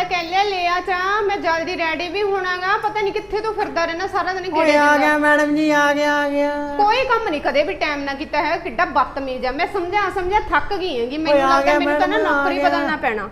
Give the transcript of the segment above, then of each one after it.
ਜਾ ਕਹਿ ਲਿਆ ਲੈ ਆ ਚਾਹ ਮੈਂ ਜਲਦੀ ਰੈਡੀ ਵੀ ਹੋਣਾਗਾ। ਪਤਾ ਨਹੀਂ ਕਿੱਥੇ ਤੂੰ ਫਿਰਦਾ ਰਹਿਣਾ ਸਾਰਾ ਦਿਨ ਓਏ ਆ। ਗਿਆ ਮੈਡਮ ਜੀ ਆ ਗਿਆ ਆ ਗਿਆ। ਕੋਈ ਕੰਮ ਨਹੀਂ ਕਦੇ ਵੀ ਟਾਈਮ ਨਾ ਕੀਤਾ ਹੈ ਕਿੱਡਾ ਬਦਤਮੀਜ਼ ਆ। ਮੈਂ ਸਮਝਾ ਸਮਝਾ ਥੱਕ ਗਈ ਹੈਗੀ ਮੈਨੂੰ ਆ ਲੱਗਦਾ ਗਿਆ ਮੈਨੂੰ ਤਾਂ ਨਾ ਮੈਡਮ, ਆ ਨੌਕਰੀ ਗਿਆ। ਬਦਲਣਾ ਪੈਣਾ।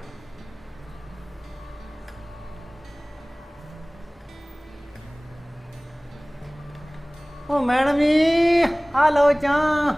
ਓ ਮੈਡਮ ਜੀ ਆ ਲਓ ਚਾਹ।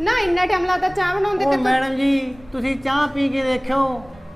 ਨਾ ਇੰਨਾ ਟਾਈਮ ਲੱਗਦਾ ਚਾਹ ਬਣਾਉਂਦੇ ਓ ਤੇ ਤੂੰ ਮੈਡਮ ਜੀ ਤੁਸੀਂ ਚਾਹ ਪੀ ਕੇ ਦੇਖਿਓ।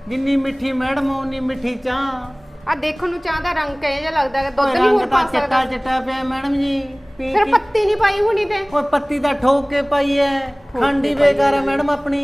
ਜਿੰਨੀ ਮਿੱਠੀ ਮੈਡਮ ਓਨੀ ਮਿੱਠੀ ਚਾਹ। ਆ ਦੇਖਣ ਨੂੰ ਚਾਹ ਦਾ ਰੰਗ ਕਿਹੋ ਜਿਹਾ ਲੱਗਦਾ ਹੈ ਦੁੱਧ ਨਹੀਂ ਹੋਰ ਪਾ ਚਿੱਟਾ ਸਕਦਾ। ਚਿੱਟਾ ਪਿਆ ਮੈਡਮ ਜੀ ਪੀ ਫਿਰ ਕੇ। ਪੱਤੀ ਨਹੀਂ ਪਾਈ ਹੋਣੀ ਤੇ। ਓਏ ਪੱਤੀ ਤਾਂ ਠੋਕ ਕੇ ਪਾਈ ਐ ਖੰਡ ਹੀ ਕੇ ਪਾਈ ਬੇਕਾਰ ਐ। ਮੈਡਮ ਆਪਣੀ।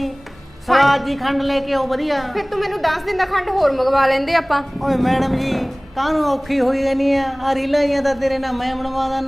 ਸਵਾਦ ਜੀ ਖੰਡ ਲੈ ਕੇ ਆਓ ਵਧੀਆ। ਫਿਰ ਤੂੰ ਮੈਨੂੰ 10 ਦਿਨ ਦਾ ਖੰਡ ਹੋਰ ਮੰਗਵਾ ਲੈਂਦੇ ਆਪਾਂ। ਓਏ ਮੈਡਮ ਜੀ ਕਾਹਨੂੰ ਔਖੀ ਹੋਈ ਜਾਨੀ ਆ ਆ ਰੀਲਾਂ ਹੀ ਆ ਤਾਂ ਤੇਰੇ ਨਾਲ ਮੈਂ ਬਣਵਾ ਦਾਂ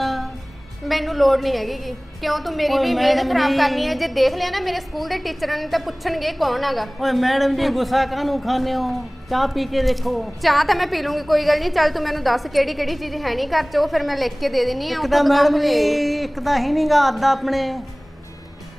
ਮੈਨੂੰ ਲੋੜ ਨਹੀਂ ਹੈਗੀ ਗੀ। ਕਿਉਂ ਤੂੰ ਮੇਰੀ ਓਏ ਵੀ ਮਿਹਨਤ ਖਰਾਬ ਜੀ। ਕਰਨੀ ਹੈ? ਜੇ ਦੇਖ ਲਿਆ ਨਾ ਮੇਰੇ ਸਕੂਲ ਦੇ ਟੀਚਰਾਂ ਨੇ ਤਾਂ ਪੁੱਛਣਗੇ ਕੌਣ ਹੈਗਾ। ਓਏ ਮੈਡਮ ਜੀ ਗੁੱਸਾ ਕਾਹਨੂੰ ਖਾਂਦੇ ਹੋ? ਚਾਹ ਪੀ ਕੇ ਦੇਖੋ। ਚਾਹ ਤਾਂ ਮੈਂ ਪੀ ਲੂੰਗੀ ਕੋਈ ਗੱਲ ਨਹੀਂ। ਚੱਲ ਤੂੰ ਮੈਨੂੰ ਦੱਸ ਕਿਹੜੀ ਕਿਹੜੀ ਚੀਜ਼ ਹੈ ਨਹੀਂ ਘਰ 'ਚ ਉਹ ਫਿਰ ਮੈਂ ਲਿਖ ਕੇ ਦੇ ਦਿੰਨੀ ਆ ਇੱਕ ਤਾਂ ਮੈਡਮ ਜੀ ਇੱਕ ਤਾਂ ਹੀ ਨਹੀਂਗਾ ਆਦਾ ਆਪਣੇ।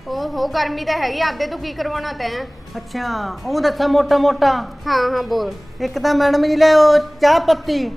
ਓਹੋ ਗਰਮੀ ਤਾਂ ਹੈਗੀ ਆਦੇ ਤੂੰ ਕੀ ਕਰਵਾਉਣਾ ਤੈਂ? ਅੱਛਾ ਉਹ ਦੱਸਾਂ ਮੋਟਾ ਮੋਟਾ ਹਾਂ ਹਾਂ ਬੋਲ। ਇੱਕ ਤਾਂ ਮੈਡਮ ਜੀ ਲੈ ਉਹ ਚਾਹ ਪੱਤੀ।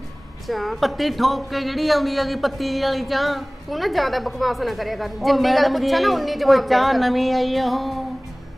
ਚਾਹ ਪੱਤੀ ਠੋਕ ਕੇ ਜਿਹੜੀ ਆਉਂਦੀ ਹੈਗੀ ਪੱਤੀ ਵਾਲੀ ਚਾਹ? ਤੂੰ ਨਾ ਜ਼ਿਆਦਾ ਬਕਵਾਸ ਨਾ ਕਰਿਆ ਕਰ। ਉਹ ਜਿੰਨੀ ਗੱਲ ਪੁੱਛਾ ਨਾ ਉਨੀ ਜੀ ਜਵਾਬ ਉਹ ਚਾਹ ਦੇ ਨਵੀਂ ਆਈ ਆ ਉਹ।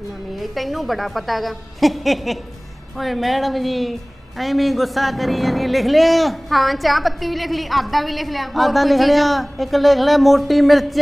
ਨਵੀਂ ਹੈ ਤੈਨੂੰ ਬੜਾ ਪਤਾ ਹੈਗਾ। ਓਏ ਮੈਡਮ ਜੀ ਐਵੇਂ ਗੁੱਸਾ ਕਰੀ ਜਾਨੀ ਲਿਖ ਲਿਆ? ਹਾਂ ਚਾਹ ਪੱਤੀ ਵੀ ਲਿਖ ਲਈ ਆਦਾ ਵੀ ਲਿਖ ਲਿਆ ਹੋਰ ਆਦਾ ਕੋਈ ਲਿਖ ਚੀਜ਼? ਲਿਆ ਇੱਕ ਲਿਖ ਲਿਆ ਮੋਟੀ ਮਿਰਚ।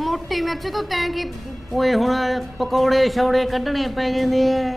ਮੋਟੀ ਮਿਰਚ ਤੋਂ ਤੈਂ ਕੀ ਓਏ ਹੁਣ ਪਕੌੜੇ ਛੌੜੇ ਕੱਢਣੇ ਪੈ ਜਾਂਦੇ ਐ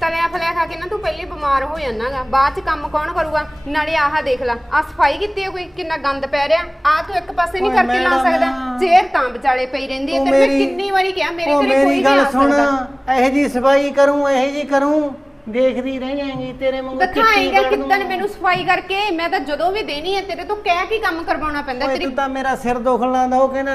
ਤਲਿਆ ਫਲਿਆ ਖਾ ਕੇ ਨਾ ਤੂੰ ਪਹਿਲੇ ਬਿਮਾਰ ਹੋ ਜਾਣਾਗਾ। ਬਾਅਦ ਚ ਕੰਮ ਕੌਣ ਕਰੂਗਾ? ਨਾਲੇ ਆਹ ਦੇਖ ਲੈ ਆ ਸਫ਼ਾਈ ਕੀਤੀ ਹੈ ਕੋਈ? ਕਿੰਨਾ ਗੰਦ ਪੈ ਰਿਹਾ? ਆ ਤੂੰ ਇੱਕ ਪਾਸੇ ਨਹੀਂ ਓਏ ਕਰਕੇ ਲਾ ਮੈਡਮ। ਸਕਦਾ। ਚੇਰ ਤਾਂ ਵਿਚਾਲੇ ਪਈ ਰਹਿੰਦੀ ਹੈ ਉਹ ਤੇ ਮੈਂ ਮੇਰੀ- ਕਿੰਨੀ ਵਾਰੀ ਕਿਹਾ ਮੇਰੇ ਉਹ ਘਰੇ ਕੋਈ ਮੇਰੀ ਨਹੀਂ ਗੱਲ ਆ ਸੁਣ। ਸਕਦਾ। ਇਹੋ ਜੀ ਸਫ਼ਾਈ ਕਰੂੰ ਇਹੋ ਜੀ ਕਰੂੰ ਦੇਖਦੀ ਰਹਿ ਜਾਏਗੀ ਤੇਰੇ ਵਾਂਗੂ ਚਿੱਟੀ ਦਿਖਾਏਗਾ ਕਰ ਦੂੰ। ਕਿੱਦਣ ਮੈਨੂੰ ਸਫ਼ਾਈ ਕਰਕੇ। ਮੈਂ ਤਾਂ ਜਦੋਂ ਵੀ ਦੇਣੀ ਹੈ ਤੇਰੇ ਤੋਂ ਕਹਿ ਕੇ ਕੰਮ ਕਰਵਾਉਣਾ ਪੈਂਦਾ। ਓਏ ਤੇਰੀ ਤੂੰ ਤਾਂ ਮੇਰਾ ਸਿਰ ਦੁਖਣ ਲਾਂਦਾ ਉਹ ਕਹਿੰਦਾ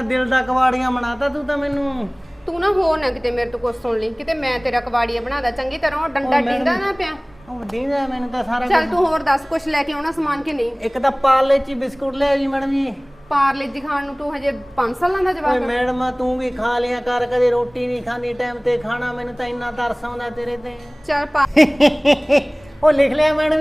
ਦਿਲ ਦਾ ਕਵਾੜੀਆਂ ਬਣਾਤਾ ਤੂੰ ਤਾਂ ਮੈਨੂੰ। ਤੂੰ ਨਾ ਹੋਰ ਨਾ ਕਿਤੇ ਮੇਰੇ ਤੋਂ ਕੁਝ ਸੁਣ ਲਈ ਕਿਤੇ ਮੈਂ ਤੇਰਾ ਕਵਾੜੀਆ ਬਣਾਦਾ ਚੰਗੀ ਤਰ੍ਹਾਂ ਉਹ ਡੰਡਾ ਉਹ ਟਿੰਦਾ ਨਾ ਪਿਆ। ਉਹ ਦੀਦਾ ਮੈਨੂੰ ਤਾਂ ਸਾਰਾ ਚੱਲ। ਤੂੰ ਹੋਰ ਦੱਸ ਕੁਝ ਲੈ ਕੇ ਆਉਣਾ ਸਮਾਨ ਕਿ ਨਹੀਂ? ਇੱਕ ਤਾਂ ਪਾਰਲੇ ਚ ਹੀ ਬਿਸਕੁਟ ਲੈ ਜੀ ਮੈਡਮ ਜੀ। ਪਾਰਲੇ ਜੀ ਖਾਣ ਨੂੰ ਤੂੰ ਹਜੇ 5 ਸਾਲਾਂ ਦਾ ਓਏ ਜਵਾਬ ਮੈਡਮ ਤੂੰ ਵੀ ਖਾ ਲਿਆ ਕਰ ਕਦੇ ਰੋਟੀ ਨਹੀਂ ਖਾਂਦੀ ਟਾਈਮ ਤੇ ਖਾਣਾ ਮੈਨੂੰ ਤਾਂ ਇੰਨਾ ਤਰਸ ਆਉਂਦਾ ਤੇਰੇ ਤੇ। ਚੱਲ ਪਾ ਉਹ ਲਿਖ ਲਿਆ ਮੈਡਮ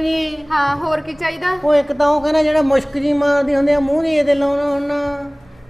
ਜੀ। ਹਾਂ ਹੋਰ ਕੀ ਚਾਹੀਦਾ? ਉਹ ਇੱਕ ਤਾਂ ਉਹ ਕਹਿੰਦਾ ਜਿਹੜਾ ਮੁਸ਼ਕ ਜੀ ਮਾਰਦੀ ਹੁੰਦੀ ਆ ਮੂੰਹ ਦੀ ਇਹਦੇ ਲਾਉਣਾ ਹੁਣ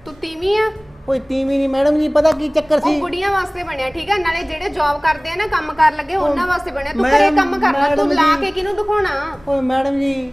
ਤੂੰ ਤੀਵੀਂ ਆ? ਓਏ ਤੀਵੀਂ ਨਹੀਂ ਮੈਡਮ ਜੀ ਪਤਾ ਕੀ ਚੱਕਰ ਉਹ ਸੀ ਕੁੜੀਆਂ ਵਾਸਤੇ ਬਣਿਆ ਠੀਕ ਹੈ ਨਾਲੇ ਜਿਹੜੇ ਜੌਬ ਕਰਦੇ ਆ ਨਾ ਕੰਮ ਕਰ ਲੱਗੇ ਉਹਨਾਂ ਵਾਸਤੇ ਬਣਿਆ। ਤੂੰ ਘਰੇ ਕੰਮ ਕਰਨਾ ਤੂੰ ਮੈਡਮ ਲਾ ਜੀ। ਕੇ ਕਿਹਨੂੰ ਦਿਖਾਉਣਾ? ਓਏ ਮੈਡਮ ਜੀ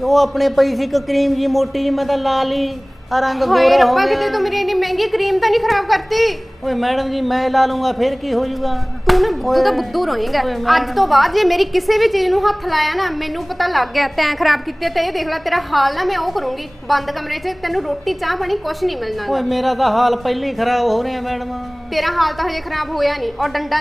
ਉਹ ਆਪਣੇ ਪਈ ਸੀ ਇੱਕ ਕਰੀਮ ਜੀ ਮੋਟੀ ਜੀ ਮੈਂ ਤਾਂ ਲਾ ਲਈ। ਆ ਰੰਗ ਹੋਏ ਗੋਰਾ ਹੋ ਰੱਬਾ ਕਿਤੇ ਤੂੰ ਮੇਰੀ ਇੰਨੀ ਮਹਿੰਗੀ ਕਰੀਮ ਤਾਂ ਨਹੀਂ ਖਰਾਬ ਕਰਤੀ? ਓਏ ਮੈਡਮ ਜੀ ਮੈਂ ਲਾ ਲੂੰਗਾ ਫਿਰ ਕੀ ਹੋ ਜਾਊਗਾ ਤੂੰ ਨਾ ਦਾ ਓਏ, ਬੁੱਧੂ ਓਏ ਮੈਡਮ। ਅੱਜ ਤੋਂ ਬਾਅਦ ਜੇ ਮੇਰੀ ਕਿਸੇ ਵੀ ਚੀਜ਼ ਨੂੰ ਹੱਥ ਲਾਇਆ ਨਾ ਮੈਨੂੰ ਪਤਾ ਲੱਗ ਗਿਆ ਤੈਂ ਖਰਾਬ ਕੀਤੀ ਤੇ ਇਹ ਦੇਖ ਲੈ ਤੇਰਾ ਹਾਲ ਨਾ ਮੈਂ ਉਹ ਕਰੂੰਗੀ ਬੰਦ ਕਮਰੇ 'ਚ ਤੈਨੂੰ ਰੋਟੀ ਚਾਹ ਪਾਣੀ ਕੁਝ ਨਹੀਂ ਮਿਲਣਾ ਓਏ ਮੇਰਾ ਤਾਂ ਹਾਲ ਪਹਿਲੇ ਹੀ ਖਰਾਬ ਹੋ ਰਿਹਾ ਮੈਡਮ। ਤੇਰਾ ਹਾਲ ਤਾਂ ਹਜੇ ਖਰਾਬ ਹੋਇਆ ਨਹੀਂ ਔਰ ਡੰਡਾ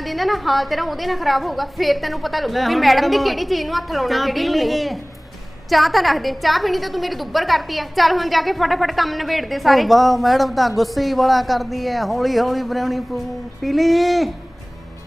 ਦਿੰਦਾ ਨਾ ਹਾਲ ਤੇਰਾ ਉਹਦੇ ਨਾਲ ਖਰਾਬ ਹੋਊਗਾ ਫੇਰ ਤੈਨੂੰ ਪਤਾ ਲੱਗੂ ਲੈ ਵੀ ਹੁਣ ਮੈਡਮ ਦੀ ਮੈਡਮ, ਕਿਹੜੀ ਚੀਜ਼ ਨੂੰ ਹੱਥ ਲਾਉਣਾ ਚਾਹ ਕਿਹੜੀ ਪੀ ਨੂੰ ਨਹੀਂ। ਲਈਏ ਚਾਹ ਤਾਂ ਰੱਖ ਦੇ ਚਾਹ ਪੀਣੀ ਤਾਂ ਤੂੰ ਮੇਰੀ ਦੁੱਬਰ ਕਰਤੀ ਆ ਚੱਲ ਹੁਣ ਜਾ ਕੇ ਫਟਾਫਟ ਕੰਮ ਨਿਬੇੜ ਦੇ ਸਾਰੇ। ਵਾਹ ਮੈਡਮ ਤਾਂ ਗੁੱਸੇ ਹੀ ਬੜਾ ਕਰਦੀ ਐ। ਹੌਲੀ ਹੌਲੀ ਬਣਾਉਣੀ ਪੀ ਲਈ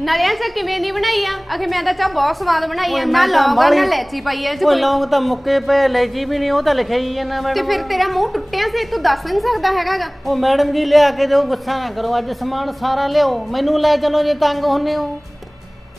ਨਲਿਆਂ ਚ ਕਿਵੇਂ ਦੀ ਬਣਾਈ ਆ? ਅਖੇ ਮੈਂ ਤਾਂ ਚਾਹ ਬਹੁਤ ਸਵਾਦ ਬਣਾਈ ਆ ਨਾ ਲੌਂਗ ਆ, ਨਾ ਲੈਚੀ ਪਾਈ ਐ। ਇਹ ਚ ਓਏ ਕੋਈ ਲੌਂਗ ਤਾਂ ਮੁੱਕੇ ਪਏ ਲੈਚੀ ਵੀ ਨਹੀਂ ਉਹ ਤਾਂ ਲਿਖਿਆ ਹੀ ਜਾਂਦਾ ਤੇ ਮੈਡਮ ਫਿਰ ਤੇਰਾ ਮੂੰਹ ਟੁੱਟਿਆ ਸੀ ਤੂੰ ਦੱਸ ਨਹੀਂ ਸਕਦਾ ਹੈਗਾਗਾ ਉਹ ਮੈਡਮ ਜੀ ਲਿਆ ਕੇ ਦਿਓ ਗੁੱਸਾ ਨਾ ਕਰੋ। ਅੱਜ ਸਮਾਨ ਸਾਰਾ ਲਿਓ ਮੈਨੂੰ ਲੈ ਚਲੋ ਜੇ ਤੰਗ ਹੁੰਨੇ ਹੋ।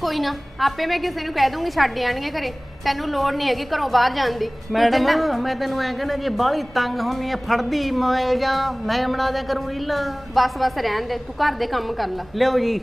ਕੋਈ ਨਾ ਆਪੇ ਮੈਂ ਕਿਸੇ ਨੂੰ ਕਹਿ ਦੂੰਗੀ ਛੱਡ ਆਣਗੇ ਘਰੇ। ਤੈਨੂੰ ਲੋੜ ਨਹੀਂ ਹੈਗੀ ਘਰੋਂ ਬਾਹਰ ਜਾਣ ਦੀ। ਤੂੰ ਮੈਡਮ ਜਿੰਨਾ- ਮੈਂ ਤੈਨੂੰ ਐ ਕਹਿੰਦਾ ਜੇ ਬਾਹਲੀ ਤੰਗ ਹੁੰਨੀ ਐ ਫੜਦੀ ਮੈਂ ਜਾਂ ਮੈਂ ਬਣਾ ਦਿਆ ਕਰੂੰ ਰੀਲਾਂ। ਬਸ ਬਸ ਰਹਿਣ ਦੇ ਤੂੰ ਘਰ ਦੇ ਕੰਮ ਕਰ ਲੈ। ਲਿਓ ਜੀ।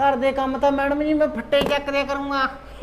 ਘਰ ਦੇ ਕੰਮ ਤਾਂ ਮੈਡਮ ਜੀ ਮੈਂ ਫੱਟੇ ਚੱਕ ਦਿਆ ਕਰੂੰਗਾ।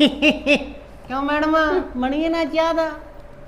ਕਿਉਂ ਮੈਡਮ? ਮਣੀਏ ਨਾ ਚਾਹ ਦਾ।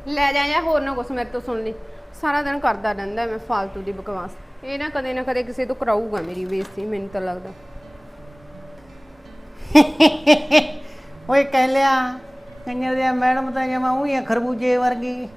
ਲੈ ਜਾ ਜਾਂ ਹੋਰ ਨਾ ਕੁਛ ਮੇਰੇ ਤੋਂ ਸੁਣ ਲਈ। ਸਾਰਾ ਦਿਨ ਕਰਦਾ ਰਹਿੰਦਾ ਮੈਂ ਫਾਲਤੂ ਦੀ ਬਕਵਾਸ। ਇਹ ਨਾ ਕਦੇ ਨਾ ਕਦੇ ਕਿਸੇ ਤੋਂ ਕਰਾਊਗਾ ਮੇਰੀ ਬੇਇੱਜ਼ਤੀ ਮੈਨੂੰ ਤਾਂ ਲੱਗਦਾ। ਓਏ ਕਹਿ ਲਿਆ। ਕਈਆਂ ਦੇ ਮੈਡਮ ਤਾਂ ਜਮਾ ਉਹੀ ਖਰਬੂਜੇ ਵਰਗੀ।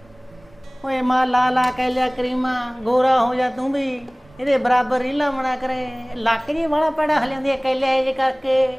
ਓਏ ਮਾਂ ਲਾ ਲਾ ਕਹਿ ਲਿਆ ਕਰੀਮਾ ਗੋਰਾ ਹੋ ਜਾ ਤੂੰ ਵੀ। ਇਹਦੇ ਬਰਾਬਰ ਰੀਲਾ ਬਣਾ ਕਰੇ। ਲੱਕ ਜੀ ਵਾਲਾ ਪੜਾ ਹਲਿਆਂਦੀ ਕਹਿ ਲਿਆ ਜੇ ਕਰਕੇ।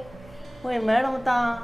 ਓਏ ਮੈਡਮ ਤਾਂ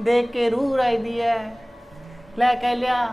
ਦੇਖ ਕੇ ਰੂਹ ਰਾਈਦੀ ਐ। ਲੈ ਕਹਿ ਲਿਆ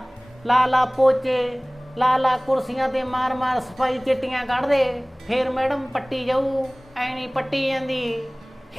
ਲਾ ਲਾ ਪੋਚੇ ਲਾ ਲਾ ਕੁਰਸੀਆਂ ਤੇ ਮਾਰ ਮਾਰ ਸਫ਼ਾਈ ਚਿੱਟੀਆਂ ਕੱਢ ਦੇ। ਫੇਰ ਮੈਡਮ ਪੱਟੀ ਜਾਊ, ਐ ਪੱਟੀ ਜਾਂਦੀ।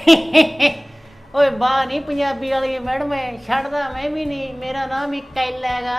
ਓਏ ਬਾਹ ਨਹੀਂ ਪੰਜਾਬੀ ਵਾਲੀ ਮੈਡਮ ਐ ਛੱਡਦਾ ਮੈਂ ਵੀ ਨਹੀਂ ਮੇਰਾ ਨਾਮ ਹੀ ਕੈਲ ਹੈਗਾ।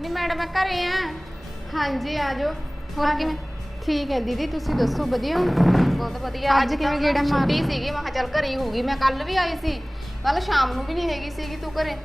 ਨਹੀਂ ਮੈਡਮ ਮੈਂ ਘਰੇ ਆ। ਹਾਂਜੀ ਆ ਜਾਓ। ਹੋਰ ਕਿਵੇਂ? ਠੀਕ ਹੈ ਦੀਦੀ ਤੁਸੀਂ ਦੱਸੋ ਵਧੀਆ ਹੋ? ਬਹੁਤ ਵਧੀਆ। ਅੱਜ ਕਿਵੇਂ ਤਾਂ ਗੇੜਾ ਮਾਰ- ਛੁੱਟੀ ਸੀਗੀ ਮੈਂ ਕਿਹਾ ਚੱਲ ਘਰੇ ਹੀ ਹੋਊਗੀ। ਮੈਂ ਕੱਲ ਵੀ ਆਈ ਸੀ। ਕੱਲ ਸ਼ਾਮ ਨੂੰ ਵੀ ਨਹੀਂ ਹੈਗੀ ਸੀਗੀ ਤੂੰ ਘਰੇ।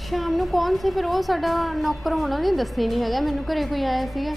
ਸ਼ਾਮ ਨੂੰ ਕੌਣ ਸੀ? ਫਿਰ ਉਹ ਸਾਡਾ ਨੌਕਰ ਹੋਣਾ ਨਹੀਂ ਦੱਸੇ ਨਹੀਂ ਹੈਗਾ। ਮੈਨੂੰ ਘਰੇ ਕੋਈ ਆਇਆ ਸੀਗਾ।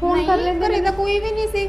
ਫੋਨ ਕਰ ਨਹੀਂ, ਲੈਂਦੇ ਘਰੇ ਤਾਂ ਕੋਈ ਵੀ ਨਹੀਂ ਸੀ।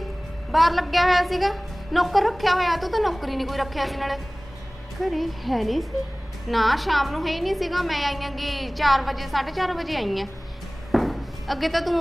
ਬਾਹਰ ਲੱਗਿਆ ਹੋਇਆ ਸੀਗਾ। ਨੌਕਰ ਰੱਖਿਆ ਹੋਇਆ ਤੂੰ ਤਾਂ ਨੌਕਰੀ ਨਹੀਂ ਕੋਈ ਰੱਖਿਆ ਸੀ ਨਾਲੇ। ਘਰੇ ਹੈ ਨਹੀਂ ਸੀ? ਨਾ ਸ਼ਾਮ ਨੂੰ ਹੈ ਹੀ ਨਹੀਂ ਸੀਗਾ। ਮੈਂ ਆਈਆਂ ਕਿ 4 ਵਜੇ 4:30 ਵਜੇ ਆਈ ਆ ਅੱਗੇ ਤਾਂ ਤੂੰ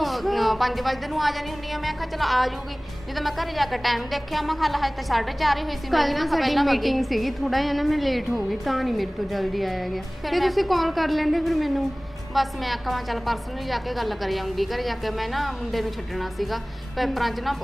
5 ਵਜੇ ਨੂੰ ਆ ਜਾਣੀ ਹੁੰਦੀ ਆ। ਮੈਂ ਕਿਹਾ ਚਲ ਆ ਜਾਊਗੀ ਜਦੋਂ ਮੈਂ ਘਰੇ ਜਾ ਕੇ ਟਾਈਮ ਦੇਖਿਆ ਮੈਂ ਕਿਹਾ ਹਜੇ ਤਾਂ 4:30 ਹੀ ਹੋਈ ਸੀ। ਕੱਲ ਨਾ ਕਿਹਾ ਸਾਡੀ ਪਹਿਲਾਂ ਵਗ ਗਈ। ਮੀਟਿੰਗ ਸੀਗੀ। ਥੋੜਾ ਜਿਹਾ ਨਾ ਮੈਂ ਲੇਟ ਹੋ ਗਈ ਤਾਂ ਨਹੀਂ ਮੇਰੇ ਤੋਂ ਜਲਦੀ ਆਇਆ ਗਿਆ। ਫਿਰ ਤੇ ਮੈਂ- ਤੁਸੀਂ ਕਾਲ ਕਰ ਲੈਂਦੇ ਫਿਰ ਮੈਨੂੰ। ਬਸ ਮੈਂ ਆਖਾਂ ਚੱਲ ਪਰਸਨਲੀ ਜਾ ਕੇ ਗੱਲ ਕਰ ਆਉਂਗੀ। ਘਰੇ ਜਾ ਕੇ ਮੈਂ ਨਾ ਮੁੰਡੇ ਨੂੰ ਛੱਡਣਾ ਸੀਗਾ। ਪੇਪਰਾਂ 'ਚ ਨਾ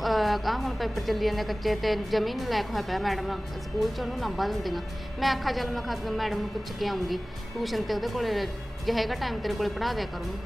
ਆ ਹੁਣ ਪੇਪਰ ਚੱਲੀ ਜਾਂਦੇ ਕੱਚੇ ਤੇ ਜ਼ਮੀਨ ਲਾਇਕ ਹੋਇਆ ਪਿਆ ਮੈਡਮ, ਸਕੂਲ 'ਚ ਉਹਨੂੰ ਲੰਬਾ ਦਿੰਦੀਆਂ। ਮੈਂ ਆਖਾਂ ਚੱਲ ਮੈਂ ਖਾ ਮੈਡਮ ਨੂੰ ਪੁੱਛ ਕੇ ਆਉਂਗੀ। ਟਿਊਸ਼ਨ ਤੇ ਉਹਦੇ ਕੋਲੇ, ਜੇ ਹੈਗਾ ਟਾਈਮ ਤੇਰੇ ਕੋਲੇ ਪੜ੍ਹਾ ਦਿਆ ਕਰੂੰ।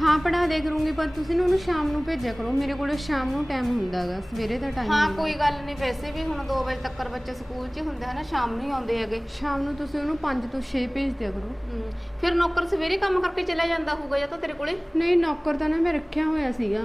ਹਾਂ ਪੜਾ ਦੇ ਕਰੂੰਗੀ ਪਰ ਤੁਸੀਂ ਨਾ ਉਹਨੂੰ ਸ਼ਾਮ ਨੂੰ ਭੇਜਿਆ ਕਰੋ। ਮੇਰੇ ਕੋਲ ਸ਼ਾਮ ਨੂੰ ਟਾਈਮ ਹੁੰਦਾਗਾ ਸਵੇਰੇ ਦਾ ਟਾਈਮ ਹਾਂ ਕੋਈ ਗੱਲ ਨਹੀਂ ਵੈਸੇ ਵੀ ਹੁਣ 2 ਵਜੇ ਤੱਕ ਬੱਚੇ ਸਕੂਲ 'ਚ ਹੁੰਦੇ ਹਨ ਸ਼ਾਮ ਨੂੰ ਹੀ ਆਉਂਦੇ ਹੈਗੇ। ਸ਼ਾਮ ਨੂੰ ਤੁਸੀਂ ਉਹਨੂੰ 5 ਤੋਂ 6 ਭੇਜ ਦਿਆ ਕਰੋ। ਹਮ, ਫਿਰ ਨੌਕਰ ਸਵੇਰੇ ਕੰਮ ਕਰਕੇ ਚਲਾ ਜਾਂਦਾ ਹੋਊਗਾ ਜਾਂ ਤਾਂ ਤੇਰੇ ਕੋਲੇ? ਨਹੀਂ ਨੌਕਰ ਤਾਂ ਨਾ ਮੈਂ ਰੱਖਿਆ ਹੋਇਆ ਸੀਗਾ।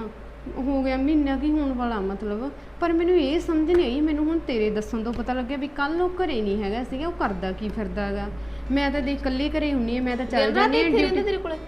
ਹੋ ਗਿਆ ਮਹੀਨਾ ਕੀ ਹੋਣ ਵਾਲਾ ਮਤਲਬ। ਪਰ ਮੈਨੂੰ ਇਹ ਸਮਝ ਨਹੀਂ ਆਈ ਮੈਨੂੰ ਹੁਣ ਤੇਰੇ ਦੱਸਣ ਤੋਂ ਪਤਾ ਲੱਗਿਆ ਵੀ ਕੱਲ ਉਹ ਘਰੇ ਨਹੀਂ ਹੈਗਾ ਸੀਗਾ ਉਹ ਕਰਦਾ ਕੀ ਫਿਰਦਾ ਹੈਗਾ ਮੈਂ ਤਾਂ ਦੇਖ ਇਕੱਲੀ ਘਰੇ ਹੁੰਨੀ ਆ ਮੈਂ ਤਾਂ ਚੱਲ ਦਿਨ ਰਾਤ ਜਾਂਦੀ ਇੱਥੇ ਹਾਂ ਰਹਿੰਦੇ duty- ਤੇਰੇ ਕੋਲੇ?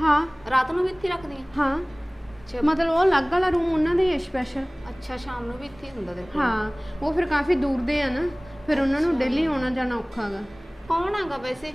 ਹਾਂ। ਰਾਤ ਨੂੰ ਵੀ ਇੱਥੇ ਰੱਖਦੀ ਆ? ਹਾਂ। ਅੱਛਾ ਮਤਲਬ ਉਹ ਅਲੱਗ ਵਾਲਾ ਰੂਮ ਉਹਨਾਂ ਦਾ ਹੀ ਹੈ ਸਪੈਸ਼ਲ ਅੱਛਾ ਸ਼ਾਮ ਨੂੰ ਵੀ ਇੱਥੇ ਹੀ ਹੁੰਦਾ ਕੋਲ ਹਾਂ। ਉਹ ਫਿਰ ਕਾਫੀ ਦੂਰ ਦੇ ਆ ਨਾ। ਫਿਰ ਉਹਨਾਂ ਨੂੰ ਡੇਲੀ ਆਉਣਾ ਜਾਣਾ ਔਖਾ ਕੌਣ ਹੈਗਾ ਵੈਸੇ?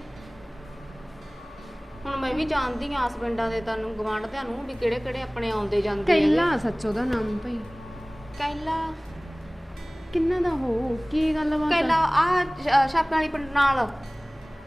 ਹੁਣ ਮੈਂ ਵੀ ਜਾਣਦੀ ਆ ਆਸ ਪਿੰਡਾਂ ਦੇ ਤੈਨੂੰ ਗਵਾਂਢਦਿਆਂ ਨੂੰ ਵੀ ਕਿਹੜੇ ਕਿਹੜੇ ਆਪਣੇ ਆਉਂਦੇ ਜਾਂਦੇ ਹੈਗੇ। ਕੈਲਾ ਸੱਚ ਉਹਦਾ ਨਾਮ ਭਾਈ। ਕੈਲਾ। ਕਿੰਨਾ ਦਾ ਹੋ? ਕੀ ਗੱਲ ਬਾਤ ਕੈਲਾ ਆ ਛਾਪੇ ਵਾਲੀ ਪਿੰਡ ਨਾਲ।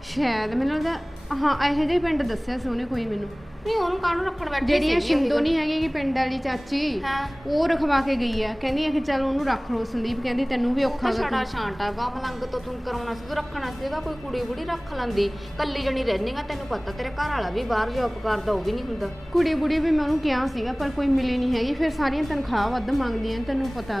ਸ਼ਾਇਦ ਮੈਨੂੰ ਲੱਗਦਾ ਹਾਂ ਇਹੋ ਜਿਹੇ ਪਿੰਡ ਦੱਸਿਆ ਸੀ ਉਹਨੇ ਕੋਈ ਮੈਨੂੰ। ਨਹੀਂ ਉਹਨੂੰ ਕਾਹਨੂੰ ਰੱਖਣ ਬੈਠੀ ਜਿਹੜੀ ਇਹ ਸੀਗੀ ਉਹ? ਸ਼ਿੰਦੋ ਨਹੀਂ ਹੈਗੀ ਕਿ ਪਿੰਡ ਵਾਲੀ ਚਾਚੀ ਹਾਂ। ਉਹ ਰਖਵਾ ਕੇ ਗਈ ਆ। ਕਹਿੰਦੀ ਆ ਕਿ ਚੱਲ ਉਹਨੂੰ ਰੱਖ ਲਓ ਸੰਦੀਪ ਕਹਿੰਦੀ ਤੈਨੂੰ ਵੀ ਔਖਾ ਉਹ ਛੜਾ ਛਾਂਟਾ ਗਾ ਮਲੰਗ ਤੋਂ ਤੂੰ ਕਰਾਉਣਾ ਸੀ ਤੂੰ ਰੱਖਣਾ ਸੀਗਾ ਕੋਈ ਕੁੜੀ ਬੁੜੀ ਰੱਖ ਲੈਂਦੀ। ਕੱਲੀ ਜਣੀ ਰਹਿੰਦੀਗਾ ਤੈਨੂੰ ਪਤਾ ਤੇਰੇ ਘਰ ਵਾਲਾ ਵੀ ਬਾਹਰ ਜੌਬ ਕਰਦਾ ਉਹ ਵੀ ਨਹੀਂ ਹੁੰਦਾ। ਕੁੜੀ ਬੁੜੀ ਵੀ ਮੈਂ ਉਹਨੂੰ ਕਿਹਾ ਸੀਗਾ ਪਰ ਕੋਈ ਮਿਲੀ ਨਹੀਂ ਹੈਗੀ। ਫਿਰ ਸਾਰੀਆਂ ਤਨਖਾਹ ਵੱਧ ਮੰਗਦੀਆਂ ਤੈਨੂੰ ਪਤਾ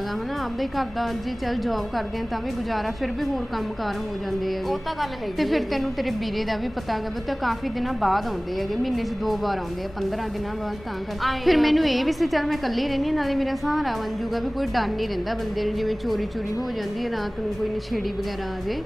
ਗਾ ਹਨਾ ਆਪਦੇ ਘਰ ਦਾ ਜੇ ਚੱਲ ਜੌਬ ਕਰਦੇ ਆ ਤਾਂ ਵੀ ਗੁਜ਼ਾਰਾ ਫਿਰ ਵੀ ਹੋਰ ਕੰਮਕਾਰ ਹੋ ਜਾਂਦੇ ਉਹ ਹੈਗੇ ਤਾਂ ਗੱਲ ਹੈਗੀ ਤੇ ਫਿਰ ਤੈਨੂੰ ਤੇਰੇ ਵੀਰੇ ਦਾ ਵੀ ਪਤਾ ਗਾ ਵੀ ਉਹ ਤਾਂ ਕਾਫੀ ਦਿਨਾਂ ਬਾਅਦ ਆਉਂਦੇ ਹੈਗੇ ਮਹੀਨੇ 'ਚ ਦੋ ਵਾਰ ਆਉਂਦੇ ਆ 15 ਦਿਨਾਂ ਬਾਅਦ ਤਾਂ ਕਰ ਫਿਰ ਮੈਨੂੰ ਇਹ ਵੀ ਸੀ ਚੱਲ ਮੈਂ ਇਕੱਲੀ ਰਹਿੰਦੀ ਹਾਂ, ਨਾਲੇ ਮੇਰਾ ਸਹਾਰਾ ਬਣ ਜਾਊਗਾ ਵੀ ਕੋਈ ਡਰ ਨਹੀਂ ਰਹਿੰਦਾ ਬੰਦੇ ਨੂੰ ਜਿਵੇਂ ਚੋਰੀ ਚੋਰੀ ਹੋ ਜਾਂਦੀ ਹੈ ਰਾਤ ਨੂੰ ਕੋਈ ਨਸ਼ੇੜੀ ਵਗੈਰਾ ਆ ਜਾਏ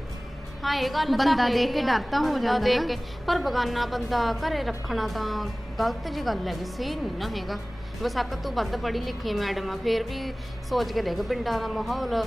ਹਾਂ ਇਹ ਗੱਲ ਤਾਂ ਬੰਦਾ ਦੇਖ ਕੇ ਆ, ਡਰ ਤਾਂ ਹੋ ਜਾਂਦਾ ਦੇਖ। ਕੇ। ਪਰ ਬਗਾਨਾ ਬੰਦਾ ਘਰੇ ਰੱਖਣਾ ਤਾਂ ਗਲਤ ਜੀ ਗੱਲ ਹੈਗੀ ਸਹੀ ਨਹੀਂ ਨਾ ਹੈਗਾ। ਵਸਕ ਤੂੰ ਵੱਧ ਪੜ੍ਹੀ ਲਿਖੀ ਮੈਡਮ ਆ ਫੇਰ ਵੀ ਸੋਚ ਕੇ ਦੇਖ ਪਿੰਡਾਂ ਦਾ ਮਾਹੌਲ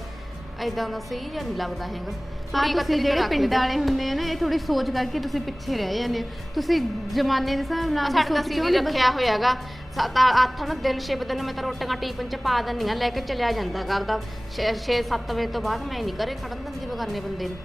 ਐਦਾਂ ਦਾ ਸਹੀ ਜਿਹਾ ਨਹੀਂ ਲੱਗਦਾ ਹੈਗਾ। ਹਾਂ ਕੁੜੀ ਤੁਸੀਂ ਜਿਹੜੇ ਪਿੰਡ। ਵਾਲੇ ਹੁੰਦੇ ਆ ਨਾ ਇਹ ਥੋੜੀ ਸੋਚ ਕਰਕੇ ਤੁਸੀਂ ਪਿੱਛੇ ਰਹਿ ਜਾਂਦੇ ਹੋ। ਤੁਸੀਂ ਜ਼ਮਾਨੇ ਦੇ ਹਿਸਾਬ ਆ ਨਾਲ ਸੋਚ ਕਿਉਂ ਨਹੀਂ ਰੱਖਿਆ ਹੋਇਆਗਾ। ਸੱਤ ਅੱਠ ਨੂੰ ਦਿਨ ਛਿਪ ਦਿਨ ਮੈਂ ਤਾਂ ਰੋਟੀਆਂ ਟੀਪਨ ਚ ਪਾ ਦਿੰਦੀਆਂ ਲੈ ਕੇ ਚਲਿਆ ਜਾਂਦਾ ਕਰਦਾ 6-7 ਵਜੇ ਤੋਂ ਬਾਅਦ ਮੈਂ ਨਹੀਂ ਘਰੇ ਖੜਨ ਦਿੰਦੀ ਬਗਾਨੇ ਬੰਦੇ ਨੂੰ।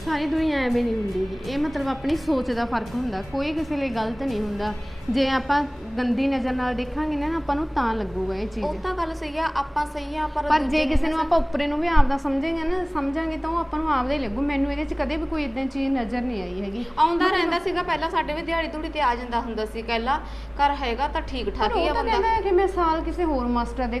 ਸਾਰੀ ਦੁਨੀਆ ਐਵੇਂ ਨਹੀਂ ਹੁੰਦੀ ਗੀ। ਇਹ ਮਤਲਬ ਆਪਣੀ ਸੋਚ ਦਾ ਫ਼ਰਕ ਹੁੰਦਾ। ਕੋਈ ਕਿਸੇ ਲਈ ਗਲਤ ਨਹੀਂ ਹੁੰਦਾ। ਜੇ ਆਪਾਂ ਗੰਦੀ ਨਜ਼ਰ ਨਾਲ ਦੇਖਾਂਗੇ ਨਾ ਆਪਾਂ ਨੂੰ ਤਾਂ ਲੱਗੂਗਾ ਇਹ ਉਹ ਚੀਜ਼ ਤਾਂ ਗੱਲ ਸਹੀ ਆ ਆਪਾਂ ਸਹੀ ਆ ਪਰ ਪਰ ਜੇ ਕਿਸੇ ਨੂੰ ਆਪਾਂ ਉੱਪਰੇ ਨੂੰ ਵੀ ਆਪਦਾ ਸਮਝਾਂਗੇ ਨਾ ਸਮਝਾਂਗੇ ਤਾਂ ਉਹ ਆਪਾਂ ਨੂੰ ਆਪਦਾ ਹੀ ਲੱਗੂ। ਮੈਨੂੰ ਇਹਦੇ 'ਚ ਕਦੇ ਵੀ ਕੋਈ ਇਦਾਂ ਚੀਜ਼ ਨਜ਼ਰ ਨਹੀਂ ਆਈ ਹੈਗੀ। ਆਉਂਦਾ ਰਹਿੰਦਾ ਸੀਗਾ ਪਹਿਲਾਂ ਸਾਡੇ ਵੀ ਦਿਹਾੜੀ ਧੂੜੀ ਤੇ ਆ ਜਾਂਦਾ ਹੁੰਦਾ ਸੀ। ਕਹਿਲਾ ਘਰ ਹੈਗਾ ਤਾਂ ਠੀਕ ਪਰ ਠਾਕ ਹੀ ਉਹ ਆ ਤਾਂ ਬੰਦਾ। ਕਹਿੰਦਾ ਹੈ ਕਿ ਮੈਂ ਸਾਲ ਕਿਸੇ ਹੋਰ ਮਾਸਟਰ ਦੇ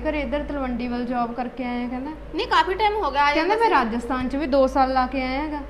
ਘਰੇ ਇੱਧਰ ਤਲਵੰਡੀ ਵੱਲ ਜੌਬ ਕਰਕੇ ਆਇਆ ਕਹਿੰਦਾ। ਨਹੀਂ ਕਾਫੀ ਟਾਈਮ ਹੋ ਗਿਆ ਆ ਕਹਿੰਦਾ ਜਾਂਦਾ ਮੈਂ ਰਾਜਸਥਾਨ 'ਚ ਵੀ 2 ਸਾਲ ਲਾ ਕੇ ਆਇਆ ਹੈਗਾ।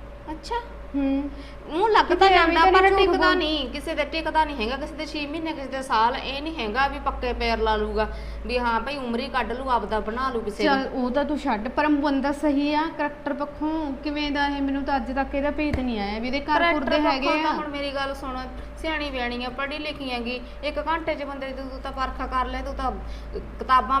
ਅੱਛਾ। ਹੂੰ। ਉਹ ਲੱਗਦਾ ਕਿਤੇ ਐਵੇਂ ਜਾਂਦਾ ਤਾਂ ਪਰ ਨਹੀਂ ਝੂਠ ਟਿਕਦਾ ਬੋਲ- ਨਹੀਂ ਕਿਸੇ ਦੇ ਟਿਕਦਾ ਨਹੀਂ ਹੈਗਾ ਕਿਸੇ ਦੇ 6 ਮਹੀਨੇ ਕਿਸੇ ਦੇ ਸਾਲ ਇਹ ਨਹੀਂ ਹੈਗਾ ਵੀ ਪੱਕੇ ਪੈਰ ਲਾ ਲੂਗਾ ਵੀ ਹਾਂ ਭਾਈ ਉਮਰ ਹੀ ਕੱਢ ਲੂ ਆਪਦਾ ਬਣਾ ਲੂ ਕਿਸੇ ਚੱਲ ਉਹ ਤਾਂ ਤੂੰ ਛੱਡ ਪਰ ਬੰਦਾ ਸਹੀ ਆ ਕਰੈਕਟਰ ਪੱਖੋਂ ਕਿਵੇਂ ਦਾ ਇਹ ਮੈਨੂੰ ਤਾਂ ਅੱਜ ਤੱਕ ਇਹਦਾ ਭੇਤ ਨਹੀਂ ਆਇਆ ਵੀ ਇਹਦੇ ਘਰ Character ਪੁਰਦੇ ਹੈਗੇ ਤਾਂ ਆ। ਹੁਣ ਮੇਰੀ ਗੱਲ ਸੁਣ ਸਿਆਣੀ ਬਿਆਣੀ ਆ ਪੜ੍ਹੀ ਲਿਖੀ ਹੈਗੀ ਇੱਕ ਘੰਟੇ 'ਚ ਬੰਦੇ ਦੀ ਤੂੰ ਤਾਂ ਪਰਖਾ ਕਰ ਲੈ ਤੂੰ ਤਾਂ ਕਿਤਾਬਾਂ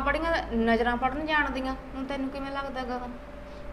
ਪੜ੍ਹੀਆਂ ਨਜ਼ਰਾਂ ਪੜਨ ਜਾਣਦੀਆਂ ਹੁਣ ਤੈਨੂੰ ਕਿਵੇਂ ਲੱਗਦਾ ਗਾ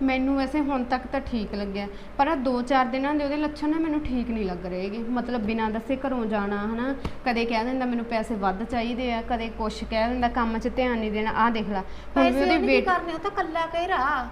ਮੈਨੂੰ ਵੈਸੇ ਹੁਣ ਤੱਕ ਤਾਂ ਠੀਕ ਲੱਗਿਆ। ਪਰ ਆ 2-4 ਦਿਨਾਂ ਦੇ ਉਹਦੇ ਲੱਛਣ ਨਾ ਮੈਨੂੰ ਠੀਕ ਨਹੀਂ ਲੱਗ ਰਹੇਗੇ ਮਤਲਬ ਬਿਨਾਂ ਦੱਸੇ ਘਰੋਂ ਜਾਣਾ ਹਨਾ। ਕਦੇ ਕਹਿ ਦਿੰਦਾ ਮੈਨੂੰ ਪੈਸੇ ਵੱਧ ਚਾਹੀਦੇ ਆ ਕਦੇ ਕੁਛ ਕਹਿ ਦਿੰਦਾ ਕੰਮ 'ਚ ਧਿਆਨ ਨਹੀਂ ਦੇਣਾ ਆਹ ਦੇਖ ਲੈ। ਹੁਣ ਵੀ ਉਹਦੇ ਵੇਟ ਕਰਨੇ ਉਹ ਤਾਂ ਕੱਲਾ ਕਹਿਰਾ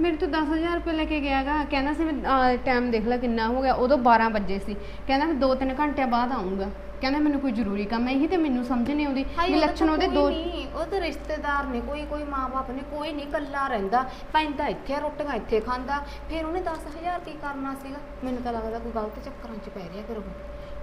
ਮੇਰੇ ਤੋਂ 10000 ਰੁਪਏ ਲੈ ਕੇ ਗਿਆਗਾ ਕਹਿੰਦਾ ਸੀ ਟਾਈਮ ਦੇਖ ਲੈ ਕਿੰਨਾ ਹੋ ਗਿਆ। ਉਦੋਂ 12 ਵਜੇ ਸੀ। ਕਹਿੰਦਾ ਮੈਂ 2-3 ਘੰਟਿਆਂ ਬਾਅਦ ਆਉਂਗਾ ਕਹਿੰਦਾ ਮੈਨੂੰ ਕੋਈ ਜ਼ਰੂਰੀ ਕੰਮ ਹੈ ਇਹੀ ਤੇ ਮੈਨੂੰ ਸਮਝ ਨਹੀਂ ਆਉਂਦੀ। ਹਾਏ ਵੀ ਉਹਦਾ ਲੱਛਣ ਤਾਂ ਉਹਦੇ ਕੋਈ ਦੋ ਨਹੀਂ ਉਹ ਤਾਂ ਰਿਸ਼ਤੇਦਾਰ ਨੇ ਕੋਈ ਕੋਈ ਮਾਪੇ ਨੇ ਕੋਈ ਨਹੀਂ ਕੱਲਾ ਰਹਿੰਦਾ। ਪੈਂਦਾ ਇੱਥੇ ਆ, ਰੋਟੀਆਂ ਇੱਥੇ ਖਾਂਦਾ। ਫਿਰ ਉਹਨੇ 10000 ਕੀ ਕਰਨਾ ਸੀਗਾ? ਮੈਨੂੰ ਤਾਂ ਲੱਗਦਾ ਕੋਈ ਗਲਤ ਚੱਕਰਾਂ 'ਚ ਪੈ ਰਿਹਾ ਫਿਰ ਉਹ।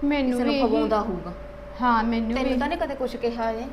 ਮੈਨੂੰ ਕਿਸੇ ਵੀ ਨੂੰ ਇਹੀ- ਖਵਾਉਂਦਾ ਹੋਊਗਾ। ਹਾਂ ਮੈਨੂੰ ਵੀ ਤੈਨੂੰ ਤਾਂ ਨਹੀਂ ਕਦੇ ਕੁਝ ਕਿਹਾ ਜੇ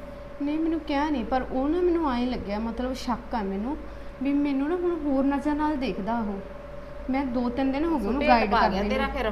ਨਹੀਂ ਮੈਨੂੰ ਕਿਹਾ ਨਹੀਂ ਪਰ ਉਹ ਨਾ ਮੈਨੂੰ ਐਂ ਲੱਗਿਆ ਮਤਲਬ ਸ਼ੱਕ ਆ ਮੈਨੂੰ ਵੀ ਮੈਨੂੰ ਨਾ ਹੁਣ ਹੋਰ ਨਜ਼ਰ ਨਾਲ ਦੇਖਦਾ ਉਹ। ਮੈਂ ਦੋ ਤਿੰਨ ਦਿਨ ਹੋ ਗਏ ਉਹਨੂੰ ਗਾਈਡ ਪਾ ਕਰਦੀ ਗਿਆ ਨੂੰ। ਤੇਰਾ ਫਿਰ।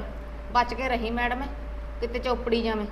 ਬਚ ਕੇ ਰਹੀ ਮੈਡਮ ਕਿਤੇ ਚੌਪੜੀ ਜਾਵੇਂ।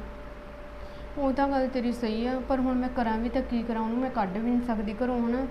ਉਹ ਤਾਂ ਗੱਲ ਤੇਰੀ ਸਹੀ ਆ ਪਰ ਹੁਣ ਮੈਂ ਕਰਾਂ ਵੀ ਤਾਂ ਕੀ ਕਰਾਂ ਉਹਨੂੰ ਮੈਂ ਕੱਢ ਵੀ ਨਹੀਂ ਸਕਦੀ ਘਰੋਂ ਹੁਣ।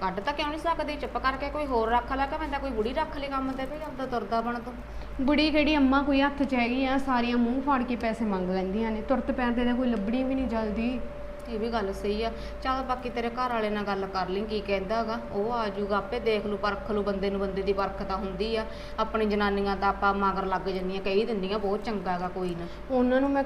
ਕੱਢ ਤਾਂ ਕਿਉਂ ਨਹੀਂ ਸਕਦੀ? ਚੁੱਪ ਕਰਕੇ ਕੋਈ ਹੋਰ ਰੱਖ ਲੈ ਕਿ ਮੈਂ ਤਾਂ ਕੋਈ ਬੁੜੀ ਰੱਖ ਲਈ ਕੰਮ ਤੇ ਵੀ ਆਪਦਾ ਤੁਰਦਾ ਬਣ ਤੂੰ। ਬੁੜੀ ਕਿਹੜੀ ਅੰਮਾ ਕੋਈ ਹੱਥ 'ਚ ਹੈਗੀ ਆ ਸਾਰੀਆਂ ਮੂੰਹ ਫਾੜ ਕੇ ਪੈਸੇ ਮੰਗ ਲੈਂਦੀਆਂ ਨੇ ਤੁਰਤ ਪੈਰ ਤੇ ਤਾਂ ਕੋਈ ਲੱਭਣੀ ਵੀ ਨਹੀਂ ਜਲਦੀ ਇਹ ਵੀ ਗੱਲ ਸਹੀ ਆ। ਚੱਲ ਬਾਕੀ ਤੇਰੇ ਘਰ ਵਾਲੇ ਨਾਲ ਗੱਲ ਕਰ ਲਈ ਕੀ ਕਹਿੰਦਾ ਹੈਗਾ ਉਹ ਆ ਜਾਊਗਾ ਆਪੇ ਦੇਖ ਲੂ ਪਰਖ ਲੂ ਬੰਦੇ ਨੂੰ ਬੰਦੇ ਦੀ ਪਰਖ ਤਾਂ ਹੁੰਦੀ ਆ। ਆਪਣੀ ਜਨਾਨੀਆਂ ਤਾਂ ਆਪਾਂ ਮਗਰ ਲੱਗ ਜੰਨੀਆਂ ਕਹੀ ਦਿੰਦੀਆਂ ਬਹੁਤ ਚੰਗਾ ਹੈਗਾ ਕੋਈ ਨਾ। ਉਹਨਾਂ ਨੂੰ ਮੈਂ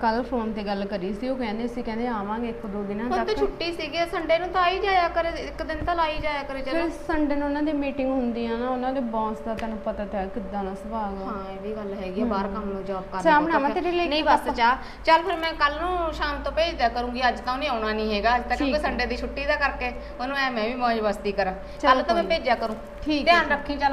ਕੱਲ ਫੋਨ ਤੇ ਗੱਲ ਕਰੀ ਸੀ ਉਹ ਕਹਿੰਦੇ ਸੀ ਕਹਿੰਦੇ ਆਵਾਂਗੇ ਇੱਕ ਦੋ ਦਿਨਾਂ ਹੁਣ ਤਾਂ ਤੱਕ। ਛੁੱਟੀ ਸੀਗੀ ਸੰਡੇ ਨੂੰ ਤਾਂ ਆਈ ਜਾਇਆ ਕਰੇ ਇੱਕ ਦਿਨ ਤਾਂ ਲਾਈ ਜਾਇਆ ਕਰੇ ਚਲੋ। ਫਿਰ ਸੰਡੇ ਨੂੰ ਉਹਨਾਂ ਦੀ ਮੀਟਿੰਗ ਹੁੰਦੀ ਆ ਨਾ ਉਹਨਾਂ ਦੇ ਬੌਸ ਦਾ ਤੈਨੂੰ ਪਤਾ ਤਾਂ ਹੈ ਕਿੱਦਾਂ ਦਾ ਸੁਭਾਅ ਆ ਹਾਂ ਇਹ ਵੀ ਗੱਲ ਹੈਗੀ ਆ ਬਾਹਰ ਕੰਮ ਨੂੰ ਜੌਬ ਕਰਨੀ ਬਣਾਵਾਂ ਔਖਾ। ਤੇਰੇ ਲਈ ਨਹੀਂ ਬਸ ਚਾਹ ਚੱਲ ਫਿਰ ਮੈਂ ਕੱਲ ਨੂੰ ਸ਼ਾਮ ਤੋਂ ਭੇਜ ਦਿਆ ਕਰੂੰਗੀ ਅੱਜ ਤਾਂ ਉਹਨੇ ਆਉਣਾ ਨਹੀਂ ਹੈਗਾ ਅੱਜ ਤੱਕ ਕਿਉਂਕਿ ਹੈ। ਸੰਡੇ ਦੀ ਛੁੱਟੀ ਦਾ ਕਰਕੇ ਉਹਨੂੰ ਐ ਮੈਂ ਵੀ ਮौज ਮਸਤੀ ਕਰਾਂ। ਕੱਲ ਤੋਂ ਮੈਂ। ਭੇਜਿਆ ਕਰੂੰ। ਠੀਕ ਹੈ, ਧਿਆਨ। ਰੱਖੀ ਚੱਲ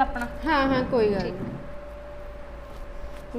ਆਪਣਾ। ਹਾਂ ਹਾਂ ਕੋਈ ਗੱਲ ਨਹੀਂ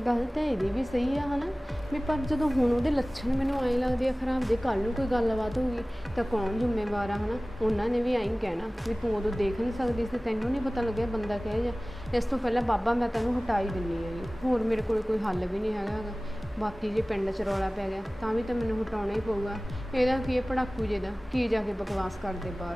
ਗੱਲ ਤਾਂ ਇਹਦੀ ਵੀ ਸਹੀ ਆ ਹਨਾ? ਵੀ ਪਰ ਜਦੋਂ ਹੁਣ ਉਹਦੇ ਲੱਛਣ ਮੈਨੂੰ ਐਂ ਲੱਗਦੇ ਆ ਖਰਾਬ ਜੇ ਕੱਲ ਨੂੰ ਕੋਈ ਗੱਲਬਾਤ ਹੋਊਗੀ ਤਾਂ ਕੌਣ ਜ਼ਿੰਮੇਵਾਰ ਆ ਹਨਾ? ਉਹਨਾਂ ਨੇ ਵੀ ਐਂ ਹੀ ਕਹਿਣਾ ਵੀ ਤੂੰ ਉਦੋਂ ਦੇਖ ਨਹੀਂ ਸਕਦੀ ਸੀ ਤੈਨੂੰ ਨਹੀਂ ਪਤਾ ਲੱਗਿਆ ਬੰਦਾ ਕਿਹੋ ਜਿਹਾ। ਇਸ ਤੋਂ ਪਹਿਲਾਂ ਬਾਬਾ ਮੈਂ ਤੈਨੂੰ ਹਟਾਈ ਦਿੰਨੀ ਹੈਗੀ। ਹੋਰ ਮੇਰੇ ਕੋਲ ਕੋਈ ਹੱਲ ਵੀ ਨਹੀਂ ਹੈਗਾ ਗਾ। ਬਾਕੀ ਜੇ ਪਿੰਡ 'ਚ ਰੌਲਾ ਪੈ ਗਿਆ ਤਾਂ ਵੀ ਤਾਂ ਮੈਨੂੰ ਹਟਾਉਣਾ ਹੀ ਪਊਗਾ। ਇਹਦਾ ਕੀ ਹੈ ਪੜਾਕੂ ਜੇ ਦਾ ਕੀ ਜਾ ਕੇ ਬਕਵਾਸ ਕਰਦੇ ਬਾਹਰ?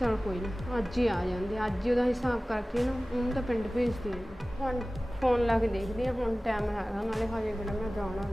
ਚਲ ਕੋਈ ਨਾ ਅੱਜ ਹੀ ਆ ਜਾਂਦੇ ਅੱਜ ਹੀ ਉਹਦਾ ਹਿਸਾਬ ਕਰਕੇ ਨਾ ਉਹਨੂੰ ਤਾਂ ਪਿੰਡ ਭੇਜਦੇ ਆ। ਹੁਣ ਫੋਨ ਲਾ ਕੇ ਦੇਖਦੀ ਆ ਹੁਣ ਟਾਈਮ ਹੈਗਾ ਨਾਲੇ ਹਜੇ ਕਿਹੜਾ ਮੈਂ ਜਾਣਾ।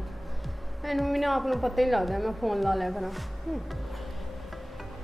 ਮੈਨੂੰ ਵੀ ਨਾ ਆਪ ਨੂੰ ਪਤਾ ਹੀ ਲੱਗਦਾ ਮੈਂ ਫੋਨ ਲਾ ਲਿਆ ਕਰਾਂ।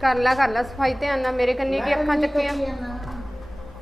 ਕਰ ਲਾ ਕਰ ਲਾ ਸਫ਼ਾਈ ਧਿਆਨ ਨਾਲ ਮੇਰੇ ਕੰਨੀ ਕੀ ਅੱਖਾਂ ਚੱਕੀਆਂ?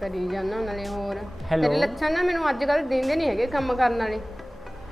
ਕਰੀ ਜਾਣਾ। ਨਾਲੇ ਹੋਰ. ਤੇਰੇ ਲੱਛਣ ਨਾ ਮੈਨੂੰ ਅੱਜ ਕੱਲ੍ਹ ਦਿੰਦੇ ਨਹੀਂ ਹੈਗੇ ਕੰਮ ਕਰਨ ਵਾਲੇ।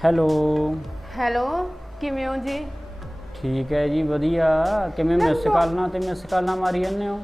ਹੈਲੋ। ਹੈਲੋ ਕਿਵੇਂ ਹੋ ਜੀ? ਠੀਕ ਹੈ ਜੀ ਵਧੀਆ। ਕਿਵੇਂ ਮਿਸ ਕਾਲਾਂ ਤੇ ਮਿਸ ਕਾਲਾਂ ਮਾਰੀ ਜਾਂਦੇ ਹੋ?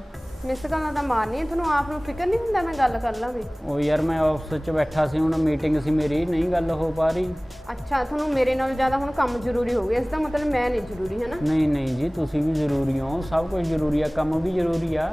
ਮਿਸ ਕਾਲਾਂ ਤਾਂ ਮਾਰਨੀ ਤੁਹਾਨੂੰ ਆਪ ਨੂੰ ਫਿਕਰ ਨਹੀਂ ਹੁੰਦਾ ਮੈਂ ਗੱਲ ਕਰ ਲਾਂ ਵੀ? ਉਹ ਯਾਰ ਮੈਂ ਆਫਿਸ 'ਚ ਬੈਠਾ ਸੀ ਹੁਣ ਮੀਟਿੰਗ ਸੀ ਮੇਰੀ ਨਹੀਂ ਗੱਲ ਹੋ ਪਾ ਰਹੀ। ਅੱਛਾ ਤੁਹਾਨੂੰ ਮੇਰੇ ਨਾਲ ਜ਼ਿਆਦਾ ਹੁਣ ਕੰਮ ਜ਼ਰੂਰੀ ਹੋ ਗਿਆ ਇਸ ਦਾ ਮਤਲਬ ਮੈਂ ਨਹੀਂ ਜ਼ਰੂਰੀ ਹੈ ਨਾ? ਨਹੀਂ ਨਹੀਂ ਜੀ ਤੁਸੀਂ ਵੀ ਜ਼ਰੂਰੀ ਹੋ ਸਭ ਕੁਝ ਜ਼ਰੂਰੀ ਆ ਕੰਮ ਵੀ ਜ਼ਰੂਰੀ ਆ।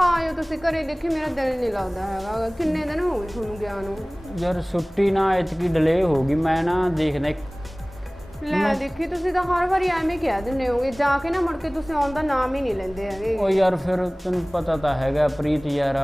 ਆਇਓ ਤੁਸੀਂ ਘਰੇ ਦੇਖੀ ਮੇਰਾ ਦਿਲ ਨਹੀਂ ਲੱਗਦਾ ਹੈਗਾ ਕਿੰਨੇ ਦਿਨ ਹੋ ਗਏ ਤੁਹਾਨੂੰ ਗਿਆ ਨੂੰ? ਯਾਰ ਛੁੱਟੀ ਨਾ ਐਤਕੀ ਡਿਲੇ ਹੋ ਗਈ ਮੈਂ ਨਾ ਦੇਖਦਾ ਇੱਕ- ਲੈ ਦੇਖੀ ਤੁਸੀਂ ਤਾਂ ਹਰ ਵਾਰੀ ਐਵੇਂ ਕਹਿ ਦਿੰਦੇ ਹੋਗੇ ਜਾ ਕੇ ਨਾ ਮੁੜ ਕੇ ਤੁਸੀਂ ਆਉਣ ਦਾ ਨਾਮ ਹੀ ਨਹੀਂ ਲੈਂਦੇ ਹੈਗੇ। ਉਹ ਯਾਰ ਫਿਰ ਤੈਨੂੰ ਪਤਾ ਤਾਂ ਹੈਗਾ ਪ੍ਰੀਤ ਯਾਰ।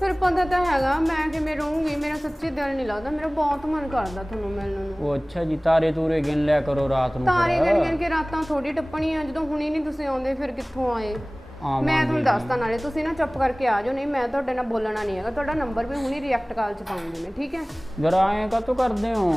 ਫਿਰ ਪਤਾ ਤਾਂ ਹੈਗਾ ਮੈਂ ਕਿਵੇਂ ਰਹੂੰਗੀ? ਮੇਰਾ ਸੱਚੀ ਦਿਲ ਨਹੀਂ ਲੱਗਦਾ ਮੇਰਾ ਬਹੁਤ ਮਨ ਕਰਦਾ ਤੁਹਾਨੂੰ ਮਿਲਣ ਨੂੰ। ਉਹ ਅੱਛਾ ਜੀ ਤਾਰੇ ਤੂਰੇ ਗਿਣ ਲਿਆ ਕਰੋ ਰਾਤ ਨੂੰ ਤਾਰੇ ਫਿਰ। ਗਿਣ ਗਿਣ ਕੇ ਰਾਤਾਂ ਥੋੜੀ ਟੱਪਣੀ ਆ ਜਦੋਂ ਹੁਣੀ ਨਹੀਂ ਤੁਸੀਂ ਆਉਂਦੇ ਫਿਰ ਕਿੱਥੋਂ ਆਏ? ਮੈਂ ਤੁਹਾਨੂੰ। ਦੱਸਦਾ ਨਾਲੇ ਤੁਸੀਂ ਨਾ ਚੁੱਪ ਕਰਕੇ ਆ ਜਾਓ ਨਹੀਂ ਮੈਂ ਤੁਹਾਡੇ ਨਾਲ ਬੋਲਣਾ ਨਹੀਂ ਹੈਗਾ ਤੁਹਾਡਾ ਨੰਬਰ ਵੀ ਹੁਣੀ ਰਿਐਕਟ ਕਾਲ ਚ ਪਾਉਂਗੀ ਮੈਂ ਠੀਕ ਹੈ? ਯਾਰ ਐਂ ਕਾਤੋਂ ਕਰਦੇ ਹੋ?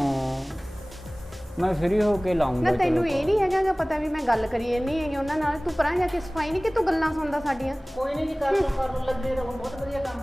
ਮੈਂ ਫ੍ਰੀ ਹੋ ਕੇ ਲਾਉਂਗਾ ਨਾ ਤੈਨੂੰ ਇਹ ਨਹੀਂ ਹੈਗਾ ਗਾ ਪਤਾ ਵੀ ਮੈਂ ਗੱਲ ਕਰੀ ਨਹੀਂ ਹੈਗੀ ਉਹਨਾਂ ਨਾਲ ਤੂੰ ਪਰਾਂ ਜਾ ਕੇ ਸਫ਼ਾਈ ਨਹੀਂ ਕਿ ਤੂੰ ਗੱਲਾਂ ਸੁਣਦਾ ਸਾਡੀਆਂ? ਕੋਈ ਨਹੀਂ ਜੀ ਕਰ ਲਓ ਕਰ ਲੱਗੇ ਰਹੋ ਬਹੁਤ ਵਧੀਆ ਕੰਮ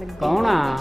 ਹੈ। ਕੌਣ ਆ?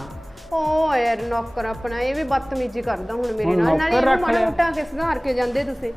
ਓ ਯਾਰ ਨੌਕਰ ਆਪਣਾ ਇਹ ਵੀ ਬਦਤਮੀਜ਼ੀ ਕਰਦਾ ਹੁਣ ਮੇਰੇ ਨਾਲ ਨਾਲੇ ਮਾੜਾ। ਮੋਟਾ ਕੇ ਸੁਧਾਰ ਕੇ ਜਾਂਦੇ ਤੁਸੀਂ?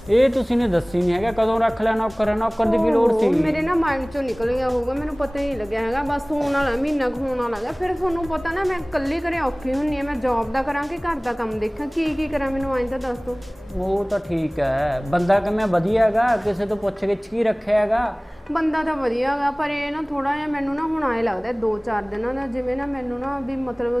ਇਹ ਤੁਸੀਂ ਨੇ ਦੱਸੀ ਨਹੀਂ ਹੈਗਾ ਕਦੋਂ ਰੱਖ ਲਿਆ ਨੌਕਰ ਨੌਕਰ ਦੀ ਕੀ ਲੋੜ ਸੀ? ਮੇਰੇ ਨਾ ਮਾਈਂਡ ਚੋਂ ਨਿਕਲ ਗਿਆ ਹੋਊਗਾ ਮੈਨੂੰ ਪਤਾ ਹੀ ਨਹੀਂ ਲੱਗਿਆ ਹੈਗਾ ਬਸ ਹੋਣ ਵਾਲਾ ਮਹੀਨਾ ਕੁ ਹੋਣ ਵਾਲਾ ਹੈਗਾ ਫਿਰ ਤੁਹਾਨੂੰ ਪਤਾ ਨਾ ਮੈਂ ਇਕੱਲੀ ਘਰੇ ਔਖੀ ਹੁੰਨੀ ਆ ਮੈਂ ਜੌਬ ਦਾ ਕਰਾਂ ਕਿ ਘਰ ਦਾ ਕੰਮ ਦੇਖਾਂ ਕੀ ਕੀ ਕਰਾਂ ਮੈਨੂੰ ਐਂ ਤਾਂ ਦੱਸ ਦੋ। ਉਹ ਤਾਂ ਠੀਕ ਹੈ ਬੰਦਾ ਕਿਵੇਂ ਵਧੀਆ ਹੈਗਾ ਕਿਸੇ ਤੋਂ ਪੁੱਛ ਗਿੱਛ ਕੀ ਰੱਖਿਆ ਹੈਗਾ? ਬੰਦਾ ਤਾਂ ਵਧੀਆ ਹੈਗਾ ਪਰ ਇਹ ਨਾ ਥੋੜਾ ਜਿਹਾ ਮੈਨੂੰ ਨਾ ਹੁਣ ਆਏ ਲੱਗਦਾ ਦੋ ਚਾਰ ਦਿਨਾਂ ਦਾ ਜਿਵੇਂ ਨਾ ਮੈਨੂੰ ਨਾ ਵੀ ਮਤਲਬ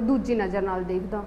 ਦੂਜੀ ਨਜ਼ਰ ਨਾਲ ਦੇਖਦਾ।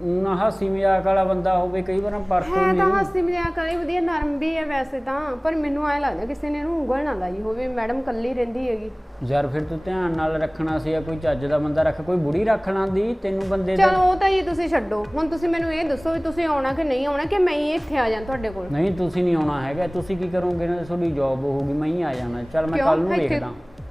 ਉਹਨਾਂ ਹਾਸੀ ਮਜ਼ਾਕ ਵਾਲਾ ਬੰਦਾ ਹੋਵੇ ਕਈ ਵਾਰ ਪਰਖੋ ਹੈ ਤਾਂ ਨਹੀਂ ਹੱਸੀ ਮਜ਼ਾਕ ਵਾਲੀ ਵਧੀਆ ਨਰਮ ਵੀ ਹੈ ਵੈਸੇ ਤਾਂ ਪਰ ਮੈਨੂੰ ਐ ਲੱਗਦਾ ਕਿਸੇ ਨੇ ਇਹਨੂੰ ਉਂਗਲ ਨਾ ਲਾਈ ਹੋਵੇ ਮੈਡਮ ਕੱਲੀ ਰਹਿੰਦੀ ਹੈਗੀ। ਯਾਰ ਫਿਰ ਤੂੰ ਧਿਆਨ ਨਾਲ ਰੱਖਣਾ ਸੀ ਕੋਈ ਚੱਜ ਦਾ ਬੰਦਾ ਰੱਖ ਕੋਈ ਬੁੜੀ ਰੱਖਣਾ ਦੀ ਤੈਨੂੰ ਬੰਦੇ ਦਾ ਚਲੋ ਉਹ ਤਾਂ ਹੀ ਤੁਸੀਂ ਛੱਡੋ। ਹੁਣ ਤੁਸੀਂ ਮੈਨੂੰ ਇਹ ਦੱਸੋ ਵੀ ਤੁਸੀਂ ਆਉਣਾ ਕਿ ਨਹੀਂ ਆਉਣਾ ਕਿ ਮੈਂ ਹੀ ਇੱਥੇ ਆ ਜਾਵਾਂ ਤੁਹਾਡੇ ਕੋਲ? ਨਹੀਂ ਤੁਸੀਂ ਨਹੀਂ ਆਉਣਾ ਹੈਗਾ ਤੁਸੀਂ ਕੀ ਕਰੋਗੇ ਨਾ ਤੁਹਾਡੀ ਜੌਬ ਹੋਊਗੀ ਮੈਂ ਹੀ ਆ ਜਾਣਾ। ਚੱਲ ਮੈਂ ਕੱਲ ਨੂੰ ਇੱਥੇ- ਵੇਖਦਾ।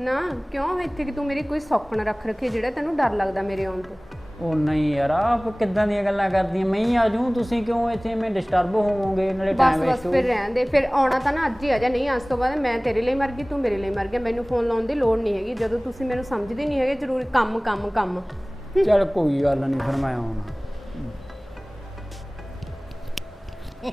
ਨਾ ਕਿਉਂ ਇੱਥੇ ਕਿ ਤੂੰ ਮੇਰੀ ਕੋਈ ਸੌਕਣ ਰੱਖ ਰੱਖੀ ਜਿਹੜਾ ਤੈਨੂੰ ਡਰ ਲੱਗਦਾ ਮੇਰੇ ਆਉਣ ਤੋਂ? ਉਹ ਨਹੀਂ ਯਾਰ ਆਪ ਕਿੱਦਾਂ ਦੀਆਂ ਗੱਲਾਂ ਕਰਦੀਆਂ? ਮੈਂ ਹੀ ਆ ਜਾਊਂ ਤੁਸੀਂ ਕਿਉਂ ਇੱਥੇ ਮੈਂ ਡਿਸਟਰਬ ਹੋਵੋਗੇ? ਨਾਲੇ ਬਸ ਟਾਈਮ ਬਸ ਵੇਸਟ ਫਿਰ ਰਹਿਣ ਦੇ ਫਿਰ ਆਉਣਾ ਤਾਂ ਨਾ ਅੱਜ ਹੀ ਆ ਜਾ ਨਹੀਂ ਅੱਜ ਤੋਂ ਬਾਅਦ ਮੈਂ ਤੇਰੇ ਲਈ ਮਰ ਗਈ ਤੂੰ ਮੇਰੇ ਲਈ ਮਰ ਗਿਆ ਮੈਨੂੰ ਫੋਨ ਲਾਉਣ ਦੀ ਲੋੜ ਨਹੀਂ ਹੈਗੀ ਜਦੋਂ ਤੁਸੀਂ ਮੈਨੂੰ ਸਮਝਦੇ ਨਹੀਂ ਹੈਗੇ ਜ਼ਰੂਰੀ ਕੰਮ ਕੰਮ ਕੰਮ। ਚੱਲ ਕੋਈ ਗੱਲ ਨਹੀਂ ਫਿਰ ਮੈਂ ਆਉਣਾ।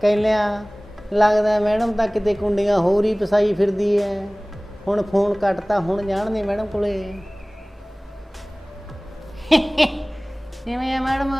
ਕਹਿਲਿਆ ਲੱਗਦਾ ਮੈਡਮ ਤਾਂ ਕਿਤੇ ਕੁੰਡੀਆਂ ਹੋਰ ਹੀ ਪਸਾਈ ਫਿਰਦੀ ਐ ਹੁਣ ਫੋਨ ਕੱਟਤਾ ਹੁਣ ਜਾਣਦੇ ਮੈਡਮ ਕੋਲੇ। ਕਿਵੇਂ ਆ ਮੈਡਮ?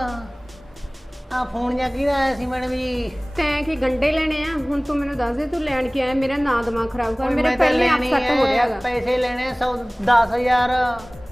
ਆ ਫੋਨ ਜਾਂ ਕਿਹਦਾ ਆਇਆ ਸੀ ਮੈਡਮ ਜੀ? ਤੈਂ ਕੀ ਗੰਡੇ ਲੈਣੇ ਆ? ਹੁਣ ਤੂੰ ਮੈਨੂੰ ਦੱਸ ਦੇ ਤੂੰ ਲੈਣ ਕੀ ਆਇਆ? ਮੇਰਾ ਨਾਂ ਦਿਮਾਗ ਖਰਾਬ ਕਰ। ਮੇਰੇ ਮੈਂ ਤਾਂ ਪਹਿਲੇ ਲੈਣੀ ਅਪਸੈਟ ਹੋ ਹੈਗਾ। ਪੈਸੇ ਲੈਣੇ 100 10000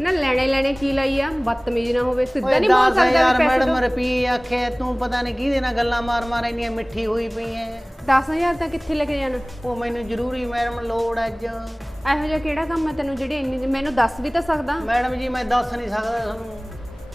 ਨਾ ਲੈਣੇ ਲੈਣੇ ਕੀ ਲਈ ਆ? ਬਦਤਮੀਜ਼ ਨਾ ਹੋਵੇ ਸਿੱਧਾ ਨਹੀਂ ਬੋਲ ਸਕਦਾ 10000 ਵੀ ਪੈਸੇ ਮੈਡਮ ਰੁਪਏ ਆਖੇ ਤੂੰ ਪਤਾ ਨਹੀਂ ਕਿਹਦੇ ਨਾਲ ਗੱਲਾਂ ਮਾਰ ਮਾਰ ਇੰਨੀਆਂ ਮਿੱਠੀ ਹੋਈ ਪਈ ਐ। 10000 ਤਾਂ ਕਿੱਥੇ ਲੈ ਕੇ ਜਾਣਾ? ਉਹ ਮੈਨੂੰ ਜ਼ਰੂਰੀ ਮੈਡਮ ਲੋੜ ਅੱਜ। ਇਹੋ ਜਿਹਾ ਕਿਹੜਾ ਕੰਮ ਹੈ ਤੈਨੂੰ ਜਿਹੜੀ ਇੰਨੀ ਮੈਨੂੰ ਦੱਸ ਵੀ ਤਾਂ ਸਕਦਾ। ਮੈਡਮ ਜੀ ਮੈਂ ਦੱਸ ਨਹੀਂ ਸਕਦਾ ਤੁਹਾਨੂੰ।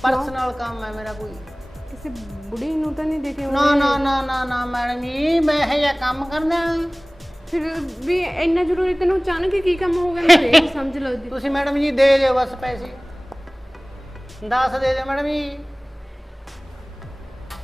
ਪਰਸਨਲ ਕੰਮ ਹੈ ਮੇਰਾ ਕੋਈ। ਕਿਸੇ ਬੁੜੀ ਨੂੰ ਤਾਂ ਨਹੀਂ ਦੇ ਕੇ ਨਾ ਨਾ ਨਾ ਨਾ ਨਾ ਮੈਡਮ ਜੀ ਮੈਂ ਇਹ ਜਿਹਾ ਕੰਮ ਕਰਦਾ। ਫਿਰ ਵੀ ਇੰਨਾ ਜ਼ਰੂਰੀ ਤੈਨੂੰ ਅਚਾਨਕ ਹੀ ਕੀ ਕੰਮ ਹੋ ਗਿਆ? ਮੈਨੂੰ ਇਹ ਨੀ ਸਮਝ ਲੱਗਦੀ ਤੁਸੀਂ ਮੈਡਮ ਜੀ ਦੇ ਦਿਓ ਬਸ ਪੈਸੇ। 10 ਦੇ ਦਿਓ ਮੈਡਮ ਜੀ।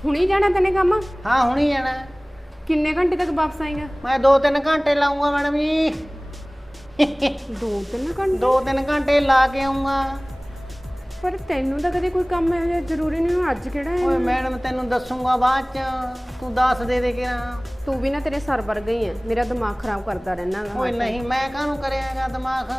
ਹੁਣੀ ਜਾਣਾ ਤੈਨੇ ਕੰਮ? ਹਾਂ ਹੁਣੀ ਜਾਣਾ। ਹੈ। ਕਿੰਨੇ ਘੰਟੇ ਤੱਕ ਵਾਪਸ ਆਏਗਾ? ਮੈਂ 2-3 ਘੰਟੇ ਲਾਉਂਗਾ ਮੈਡਮ ਜੀ। ਦੋ ਤਿੰਨ ਘੰਟੇ? 2-3 ਘੰਟੇ ਲਾ ਕੇ ਆਉਂਗਾ ਪਰ ਤੈਨੂੰ ਤਾਂ ਕਦੇ ਕੋਈ ਕੰਮ ਇਹੋ ਜਿਹਾ ਜ਼ਰੂਰੀ ਨਹੀਂ ਹੁਣ ਅੱਜ ਕਿਹੜਾ ਹੈ ਓਏ ਮੈਡਮ ਤੈਨੂੰ ਦੱਸੂਗਾ ਬਾਅਦ ਚ। ਤੂੰ 10 ਦੇ ਦੇ ਕੇ ਨਾ। ਤੂੰ ਵੀ ਨਾ ਤੇਰੇ ਸਰ ਵਰਗਾ ਹੀ ਹੈ ਮੇਰਾ ਦਿਮਾਗ ਖਰਾਬ ਕਰਦਾ ਰਹਿਣਾ ਗਾ। ਓਏ ਨਹੀਂ ਮੈਂ ਕਾਹਨੂੰ ਕਰਿਆਗਾ ਦਿਮਾਗ?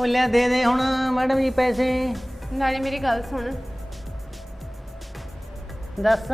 ਓਏ ਲੈ ਦੇ ਦੇ ਹੁਣ ਮੈਡਮ ਜੀ ਪੈਸੇ। ਨਾਲੇ ਮੇਰੀ ਗੱਲ ਸੁਣ। ਦੱਸ?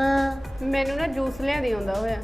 ਮੈਨੂੰ ਨਾ ਜੂਸ ਲਿਆ ਦੇ ਆਉਂਦਾ ਹੋਇਆ।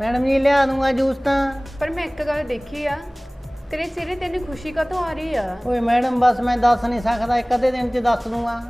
ਮੈਡਮ ਜੀ ਲਿਆ ਦੂੰਗਾ ਜੂਸ ਤਾਂ। ਪਰ ਮੈਂ ਇੱਕ ਗੱਲ ਦੇਖੀ ਆ ਤੇਰੇ ਚਿਹਰੇ ਤੇ ਇੰਨੀ ਖੁਸ਼ੀ ਕਾਹਤੋਂ ਆ ਰਹੀ ਆ? ਓਏ ਮੈਡਮ ਬਸ ਮੈਂ ਦੱਸ ਨਹੀਂ ਸਕਦਾ ਇੱਕ ਅੱਧੇ ਦਿਨ ਚ ਦੱਸ ਦੂੰਗਾ।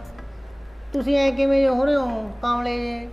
ਤੁਸੀਂ ਐ ਕਿਵੇਂ ਹੋ ਰਹੇ ਹੋ ਕਾਮਲੇ ਜੇ?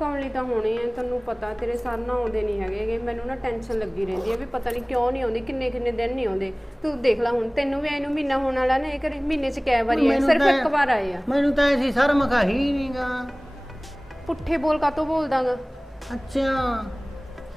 ਕਮਲੀ ਤਾਂ ਹੋਣੀ ਹੈ ਤੈਨੂੰ ਪਤਾ ਤੇਰੇ ਸਰ ਨਾ ਆਉਂਦੇ ਨਹੀਂ ਹੈਗੇ ਗੇ। ਮੈਨੂੰ ਨਾ ਟੈਨਸ਼ਨ ਲੱਗੀ ਰਹਿੰਦੀ ਹੈ ਵੀ ਪਤਾ ਨਹੀਂ ਕਿਉਂ ਨਹੀਂ ਆਉਂਦੇ ਕਿੰਨੇ ਕਿੰਨੇ ਦਿਨ ਨਹੀਂ ਆਉਂਦੇ। ਤੂੰ ਦੇਖ ਲੈ ਹੁਣ ਤੈਨੂੰ ਵੀ ਇਹਨੂੰ ਮਹੀਨਾ ਹੋਣ ਵਾਲਾ ਨਾ ਇਹ ਕਰੇ ਮਹੀਨੇ 'ਚ ਕਈ ਵਾਰੀ ਆਏ ਮੈਨੂੰ ਸਿਰਫ ਤਾਂ- ਇੱਕ ਵਾਰ ਆਏ ਆ। ਮੈਨੂੰ ਤਾਂ ਐਸੀ ਸ਼ਰਮ ਖਾਹੀ ਨਹੀਂਗਾ ਪੁੱਠੇ ਬੋਲ ਕਾਤੋਂ ਬੋਲਦਾਗਾ? ਅੱਛਾ।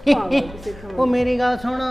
ਪਾਗਲ ਕਿਸੇ ਉਹ ਮੇਰੀ ਗੱਲ ਸੁਣ।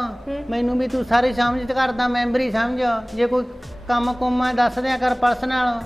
ਮੈਨੂੰ ਵੀ ਤੂੰ ਸਾਰੇ ਸਮਝ ਕਰਦਾ ਮੈਂਬਰ ਸਮਝ। ਜੇ ਕੋਈ ਕੰਮ ਕੋਮਾ ਦੱਸ ਦਿਆ ਕਰ ਪਰਸਨਲ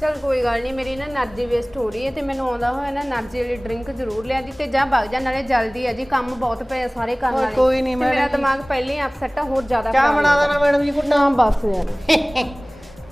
ਚਲ ਕੋਈ ਗੱਲ ਨਹੀਂ ਮੇਰੀ ਨਾ એનર્ਜੀ ਵੇਸਟ ਹੋ ਰਹੀ ਹੈ ਤੇ ਮੈਨੂੰ ਆਉਂਦਾ ਹੋਇਆ ਨਾ એનર્ਜੀ ਵਾਲੀ ਡਰਿੰਕ ਜ਼ਰੂਰ ਲਿਆ ਦੀ ਤੇ ਜਾ ਭੱਗ ਜਾ ਨਾਲੇ ਜਲਦੀ ਹੈ ਜੀ ਕੰਮ ਬਹੁਤ ਪਏ ਸਾਰੇ ਕਰਨ ਵਾਲੇ। ਕੋਈ ਨੀ ਮੇਰਾ ਦਿਮਾਗ ਪਹਿਲੇ ਹੀ ਅਪਸੈਟ ਹੋਰ ਜ਼ਿਆਦਾ ਚਾਹ ਬਣਾ ਦੇਣਾ ਮੈਡਮ ਜੀ ਕੁੱਟਾ ਹਾਂ ਬਸ ਯਾਰ।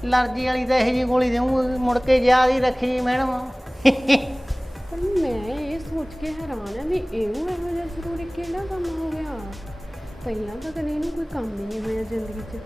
ਲਰਜੀ ਵਾਲੀ ਤਾਂ ਇਹੋ ਜੀ ਗੋਲੀ ਦੇਊਂ ਮੁੜ ਕੇ ਯਾਦ ਹੀ ਰੱਖੀ ਮੈਡਮ ਸੋਚ ਕੇ ਹੈਰਾਨ ਆ ਵੀ ਇਹਨੂੰ ਇਹੋ ਜਿਹਾ ਜ਼ਰੂਰੀ ਕਿਹੜਾ ਕੰਮ ਹੋ ਗਿਆ? ਪਹਿਲਾਂ ਤਾਂ ਕਦੇ ਇਹਨੂੰ ਕੋਈ ਕੰਮ ਹੀ ਨਹੀਂ ਹੋਇਆ ਜ਼ਿੰਦਗੀ 'ਚ।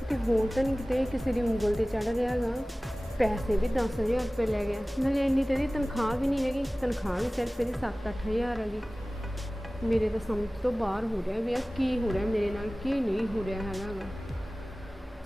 ਕਿਤੇ ਹੋਰ ਤਾਂ ਨਹੀਂ ਕਿਤੇ ਕਿਸੇ ਦੀ ਉਂਗਲ ਤੇ ਚੜ ਰਿਹਾ ਹੈਗਾ। ਪੈਸੇ ਵੀ 10000 ਰੁਪਏ ਲੈ ਗਿਆ। ਨਾਲੇ ਇੰਨੀ ਤੇਰੀ ਤਨਖਾਹ ਵੀ ਨਹੀਂ ਹੈਗੀ। ਤਨਖਾਹ ਵੀ ਸਿਰਫ ਇਹਦੀ 7-8000 ਹੈਗੀ। ਮੇਰੇ ਤਾਂ ਸਮਝ ਤੋਂ ਬਾਹਰ ਹੋ ਰਿਹਾ ਵੀ ਆ ਕੀ ਹੋ ਰਿਹਾ ਮੇਰੇ ਨਾਲ, ਕੀ ਨਹੀਂ ਹੋ ਰਿਹਾ ਹੈਗਾ ਗਾ।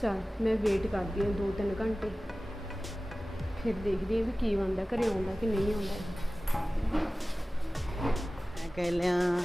ਚੱਲ ਮੈਂ ਵੇਟ ਕਰਦੀ ਹਾਂ 2-3 ਘੰਟੇ। ਫਿਰ ਦੇਖਦੀ ਹਾਂ ਵੀ ਕੀ ਬਣਦਾ, ਘਰੇ ਆਉਂਦਾ ਕਿ ਨਹੀਂ ਆਉਂਦਾ। ਮੈਂ ਕਹਿ ਲਿਆ,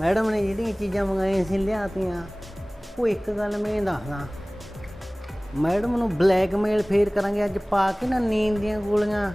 ਮੈਡਮ ਨੇ ਜਿਹੜੀਆਂ ਚੀਜ਼ਾਂ ਮੰਗਾਈਆਂ ਸੀ, ਲਿਆਤੀਆਂ, ਉਹ ਇੱਕ ਗੱਲ ਮੈਂ ਦੱਸਦਾ। ਮੈਡਮ ਨੂੰ ਬਲੈਕਮੇਲ ਫੇਰ ਕਰਾਂਗੇ, ਅੱਜ ਪਾ ਕੇ ਨਾ ਨੀਂਦ ਦੀਆਂ ਗੋਲੀਆਂ,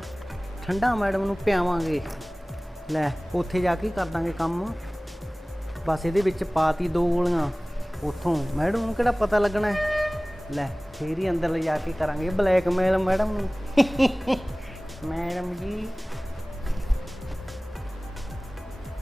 ਠੰਡਾ ਮੈਡਮ ਨੂੰ ਪਿਆਵਾਂਗੇ। ਲੈ, ਉੱਥੇ ਜਾ ਕੇ ਕਰ ਦਾਂਗੇ ਕੰਮ। ਬਸ ਇਹਦੇ ਵਿੱਚ ਪਾਤੀ ਦੋ ਗੋਲੀਆਂ, ਉੱਥੋਂ। ਮੈਡਮ ਨੂੰ ਕਿਹੜਾ ਪਤਾ ਲੱਗਣਾ ਲੈ, ਫੇਰ ਹੀ ਅੰਦਰ ਲਿਜਾ ਕੇ ਕਰਾਂਗੇ ਬਲੈਕਮੇਲ ਮੈਡਮ ਨੂੰ। ਮੈਡਮ ਜੀ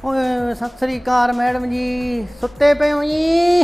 ਓਏ ਸਤਿ ਸ੍ਰੀ ਅਕਾਲ ਮੈਡਮ ਜੀ ਸੁੱਤੇ ਪਏ ਹੋ ਜੀ?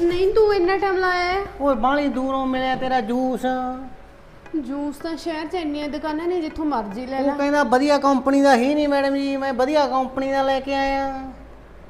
ਨਹੀਂ ਤੂੰ ਇੰਨਾ ਟਾਈਮ ਲਾਇਆ ਹੈ? ਓਏ ਬਾਹਲੀ ਦੂਰੋਂ ਮਿਲਿਆ ਤੇਰਾ ਜੂਸ। ਜੂਸ ਤਾਂ ਸ਼ਹਿਰ 'ਚ ਇੰਨੀਆਂ ਦੁਕਾਨਾਂ ਨੇ ਜਿੱਥੋਂ ਮਰਜ਼ੀ ਲੈ ਲੈ। ਉਹ ਕਹਿੰਦਾ ਵਧੀਆ ਕੰਪਨੀ ਦਾ ਹੀ ਨਹੀਂ ਮੈਡਮ ਜੀ ਮੈਂ ਵਧੀਆ ਕੰਪਨੀ ਦਾ ਲੈ ਕੇ ਆਇਆ।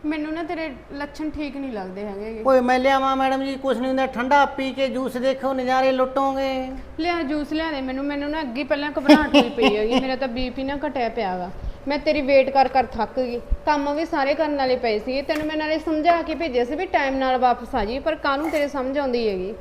ਮੈਨੂੰ ਨਾ ਤੇਰੇ ਲੱਛਣ ਠੀਕ ਨਹੀਂ ਲੱਗਦੇ ਹੈਗੇ। ਓਏ ਮੈਂ ਲਿਆਵਾਂ ਮੈਡਮ ਜੀ ਕੁਛ ਨਹੀਂ ਹੁੰਦਾ ਠੰਡਾ ਪੀ ਕੇ ਜੂਸ ਦੇਖੋ ਨਜ਼ਾਰੇ ਲੁੱਟੋਗੇ। ਲਿਆ ਜੂਸ ਲਿਆ ਦੇ ਮੈਨੂੰ ਮੈਨੂੰ ਨਾ ਅੱਗੇ ਪਹਿਲਾਂ ਘਬਰਾਹਟ ਹੋਈ ਪਈ ਹੈਗੀ ਮੇਰਾ ਤਾਂ ਬੀਪੀ ਨਾ ਘਟਿਆ ਪਿਆ ਵਾ। ਮੈਂ ਤੇਰੀ ਵੇਟ ਕਰ ਕਰ ਥੱਕ ਗਈ। ਕੰਮ ਵੀ ਸਾਰੇ ਕਰਨ ਵਾਲੇ ਪਏ ਸੀ। ਤੈਨੂੰ ਮੈਂ ਨਾਲੇ ਸਮਝਾ ਕੇ ਭੇਜਿਆ ਸੀ ਵੀ ਟਾਈਮ ਨਾਲ ਵਾਪਸ ਆ ਜੀ ਪਰ ਕਾਹਨੂੰ ਤੇਰੇ ਸਮਝ ਆਉਂਦੀ ਹੈਗੀ?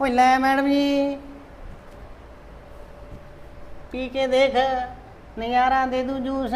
ਓਏ ਲੈ ਮੈਡਮ ਜੀ। ਪੀ ਕੇ ਦੇਖ ਨਜ਼ਾਰਾ ਦੇ ਦੂ ਜੂਸ।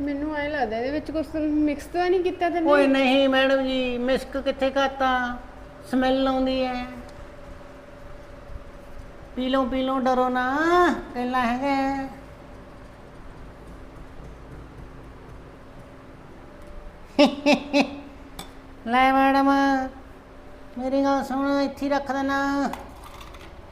ਮੈਨੂੰ ਐ ਲੱਗਦਾ ਇਹਦੇ ਵਿੱਚ ਕੁਝ ਮਿਕਸ ਤਾਂ ਨਹੀਂ ਕੀਤਾ ਤੈਨੇ? ਓਏ ਨਹੀਂ ਮੈਡਮ ਜੀ ਮਿਸਕ ਕਿੱਥੇ ਖਾਤਾ ਸਮੈਲ ਆਉਂਦੀ ਹੈ ਪੀ ਲਓ ਪੀ ਲਓ ਡਰੋ ਨਾ। ਕਹਿਣਾ ਹੈਗਾ। ਲੈ ਮੈਡਮ ਮੇਰੀ ਗੱਲ ਸੁਣ ਇੱਥੇ ਹੀ ਰੱਖ ਦੇਣਾ।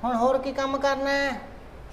ਹੁਣ ਹੋਰ ਕੀ ਕੰਮ ਕਰਨਾ? ਹੈ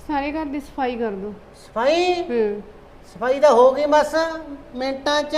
ਸਾਰੇ ਘਰ ਦੀ ਸਫ਼ਾਈ ਕਰ ਦੋ। ਸਫ਼ਾਈ? ਹੂੰ। ਸਫ਼ਾਈ ਤਾਂ ਹੋ ਗਈ ਬਸ ਮਿੰਟਾਂ ਚ।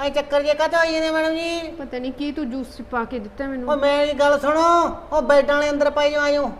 ਐ ਚੱਕਰ ਜੇ ਕਾਹਤੋਂ ਆਈ ਜਾਂਦੇ ਮੈਡਮ ਜੀ? ਪਤਾ ਨਹੀਂ ਕੀ ਤੂੰ ਜੂਸ ਪਾ ਕੇ ਦਿੱਤਾ ਓ ਮੈਨੂੰ ਮੇਰੀ ਗੱਲ ਸੁਣੋ ਉਹ ਬੈਡਾਂ ਵਾਲੇ ਅੰਦਰ ਪਾਈ ਜਾਓ। ਆਇਓ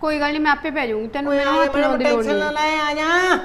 ਕੋਈ ਗੱਲ ਨਹੀਂ ਮੈਂ ਆਪੇ ਪੈ ਜਾਊਂਗੀ ਤੈਨੂੰ ਆ ਹੱਥ ਲਾਉਣ ਮੈਡਮ ਦੀ ਲੋੜ ਟੈਨਸ਼ਨ ਨਾ। ਨਹੀਂ ਲੈ ਆ ਜਾ।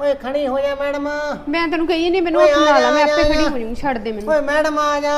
ਓਏ ਖੜੀ ਹੋ ਜਾ ਮੈਡਮ। ਮੈਂ ਤੈਨੂੰ ਕਹੀ ਨਹੀਂ ਮੈਨੂੰ ਓਏ ਹੱਥ ਆ ਲਾ ਮੈਂ ਆਪੇ ਖੜੀ ਹੋ ਜਾਊਂਗੀ ਛੱਡ ਦੇ ਮੈਨੂੰ। ਓਏ ਮੈਡਮ ਆ ਜਾ।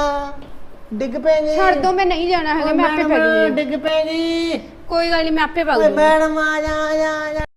ਡਿੱਗ ਪੈਗੀ ਛੱਡ ਦੋ ਮੈਂ ਨਹੀਂ ਜਾਣਾ ਹੈਗਾ ਮੈਂ ਆਪੇ ਪੈ ਜਾਊਂਗੀ। ਡਿੱਗ ਪੈਗੀ ਕੋਈ ਗੱਲ ਨਹੀਂ ਮੈਂ ਆਪੇ ਵਗ ਓਏ ਜਾਊਂਗੀ। ਮੈਡਮ ਆ ਜਾ ਆ ਜਾ ਆ ਜਾ।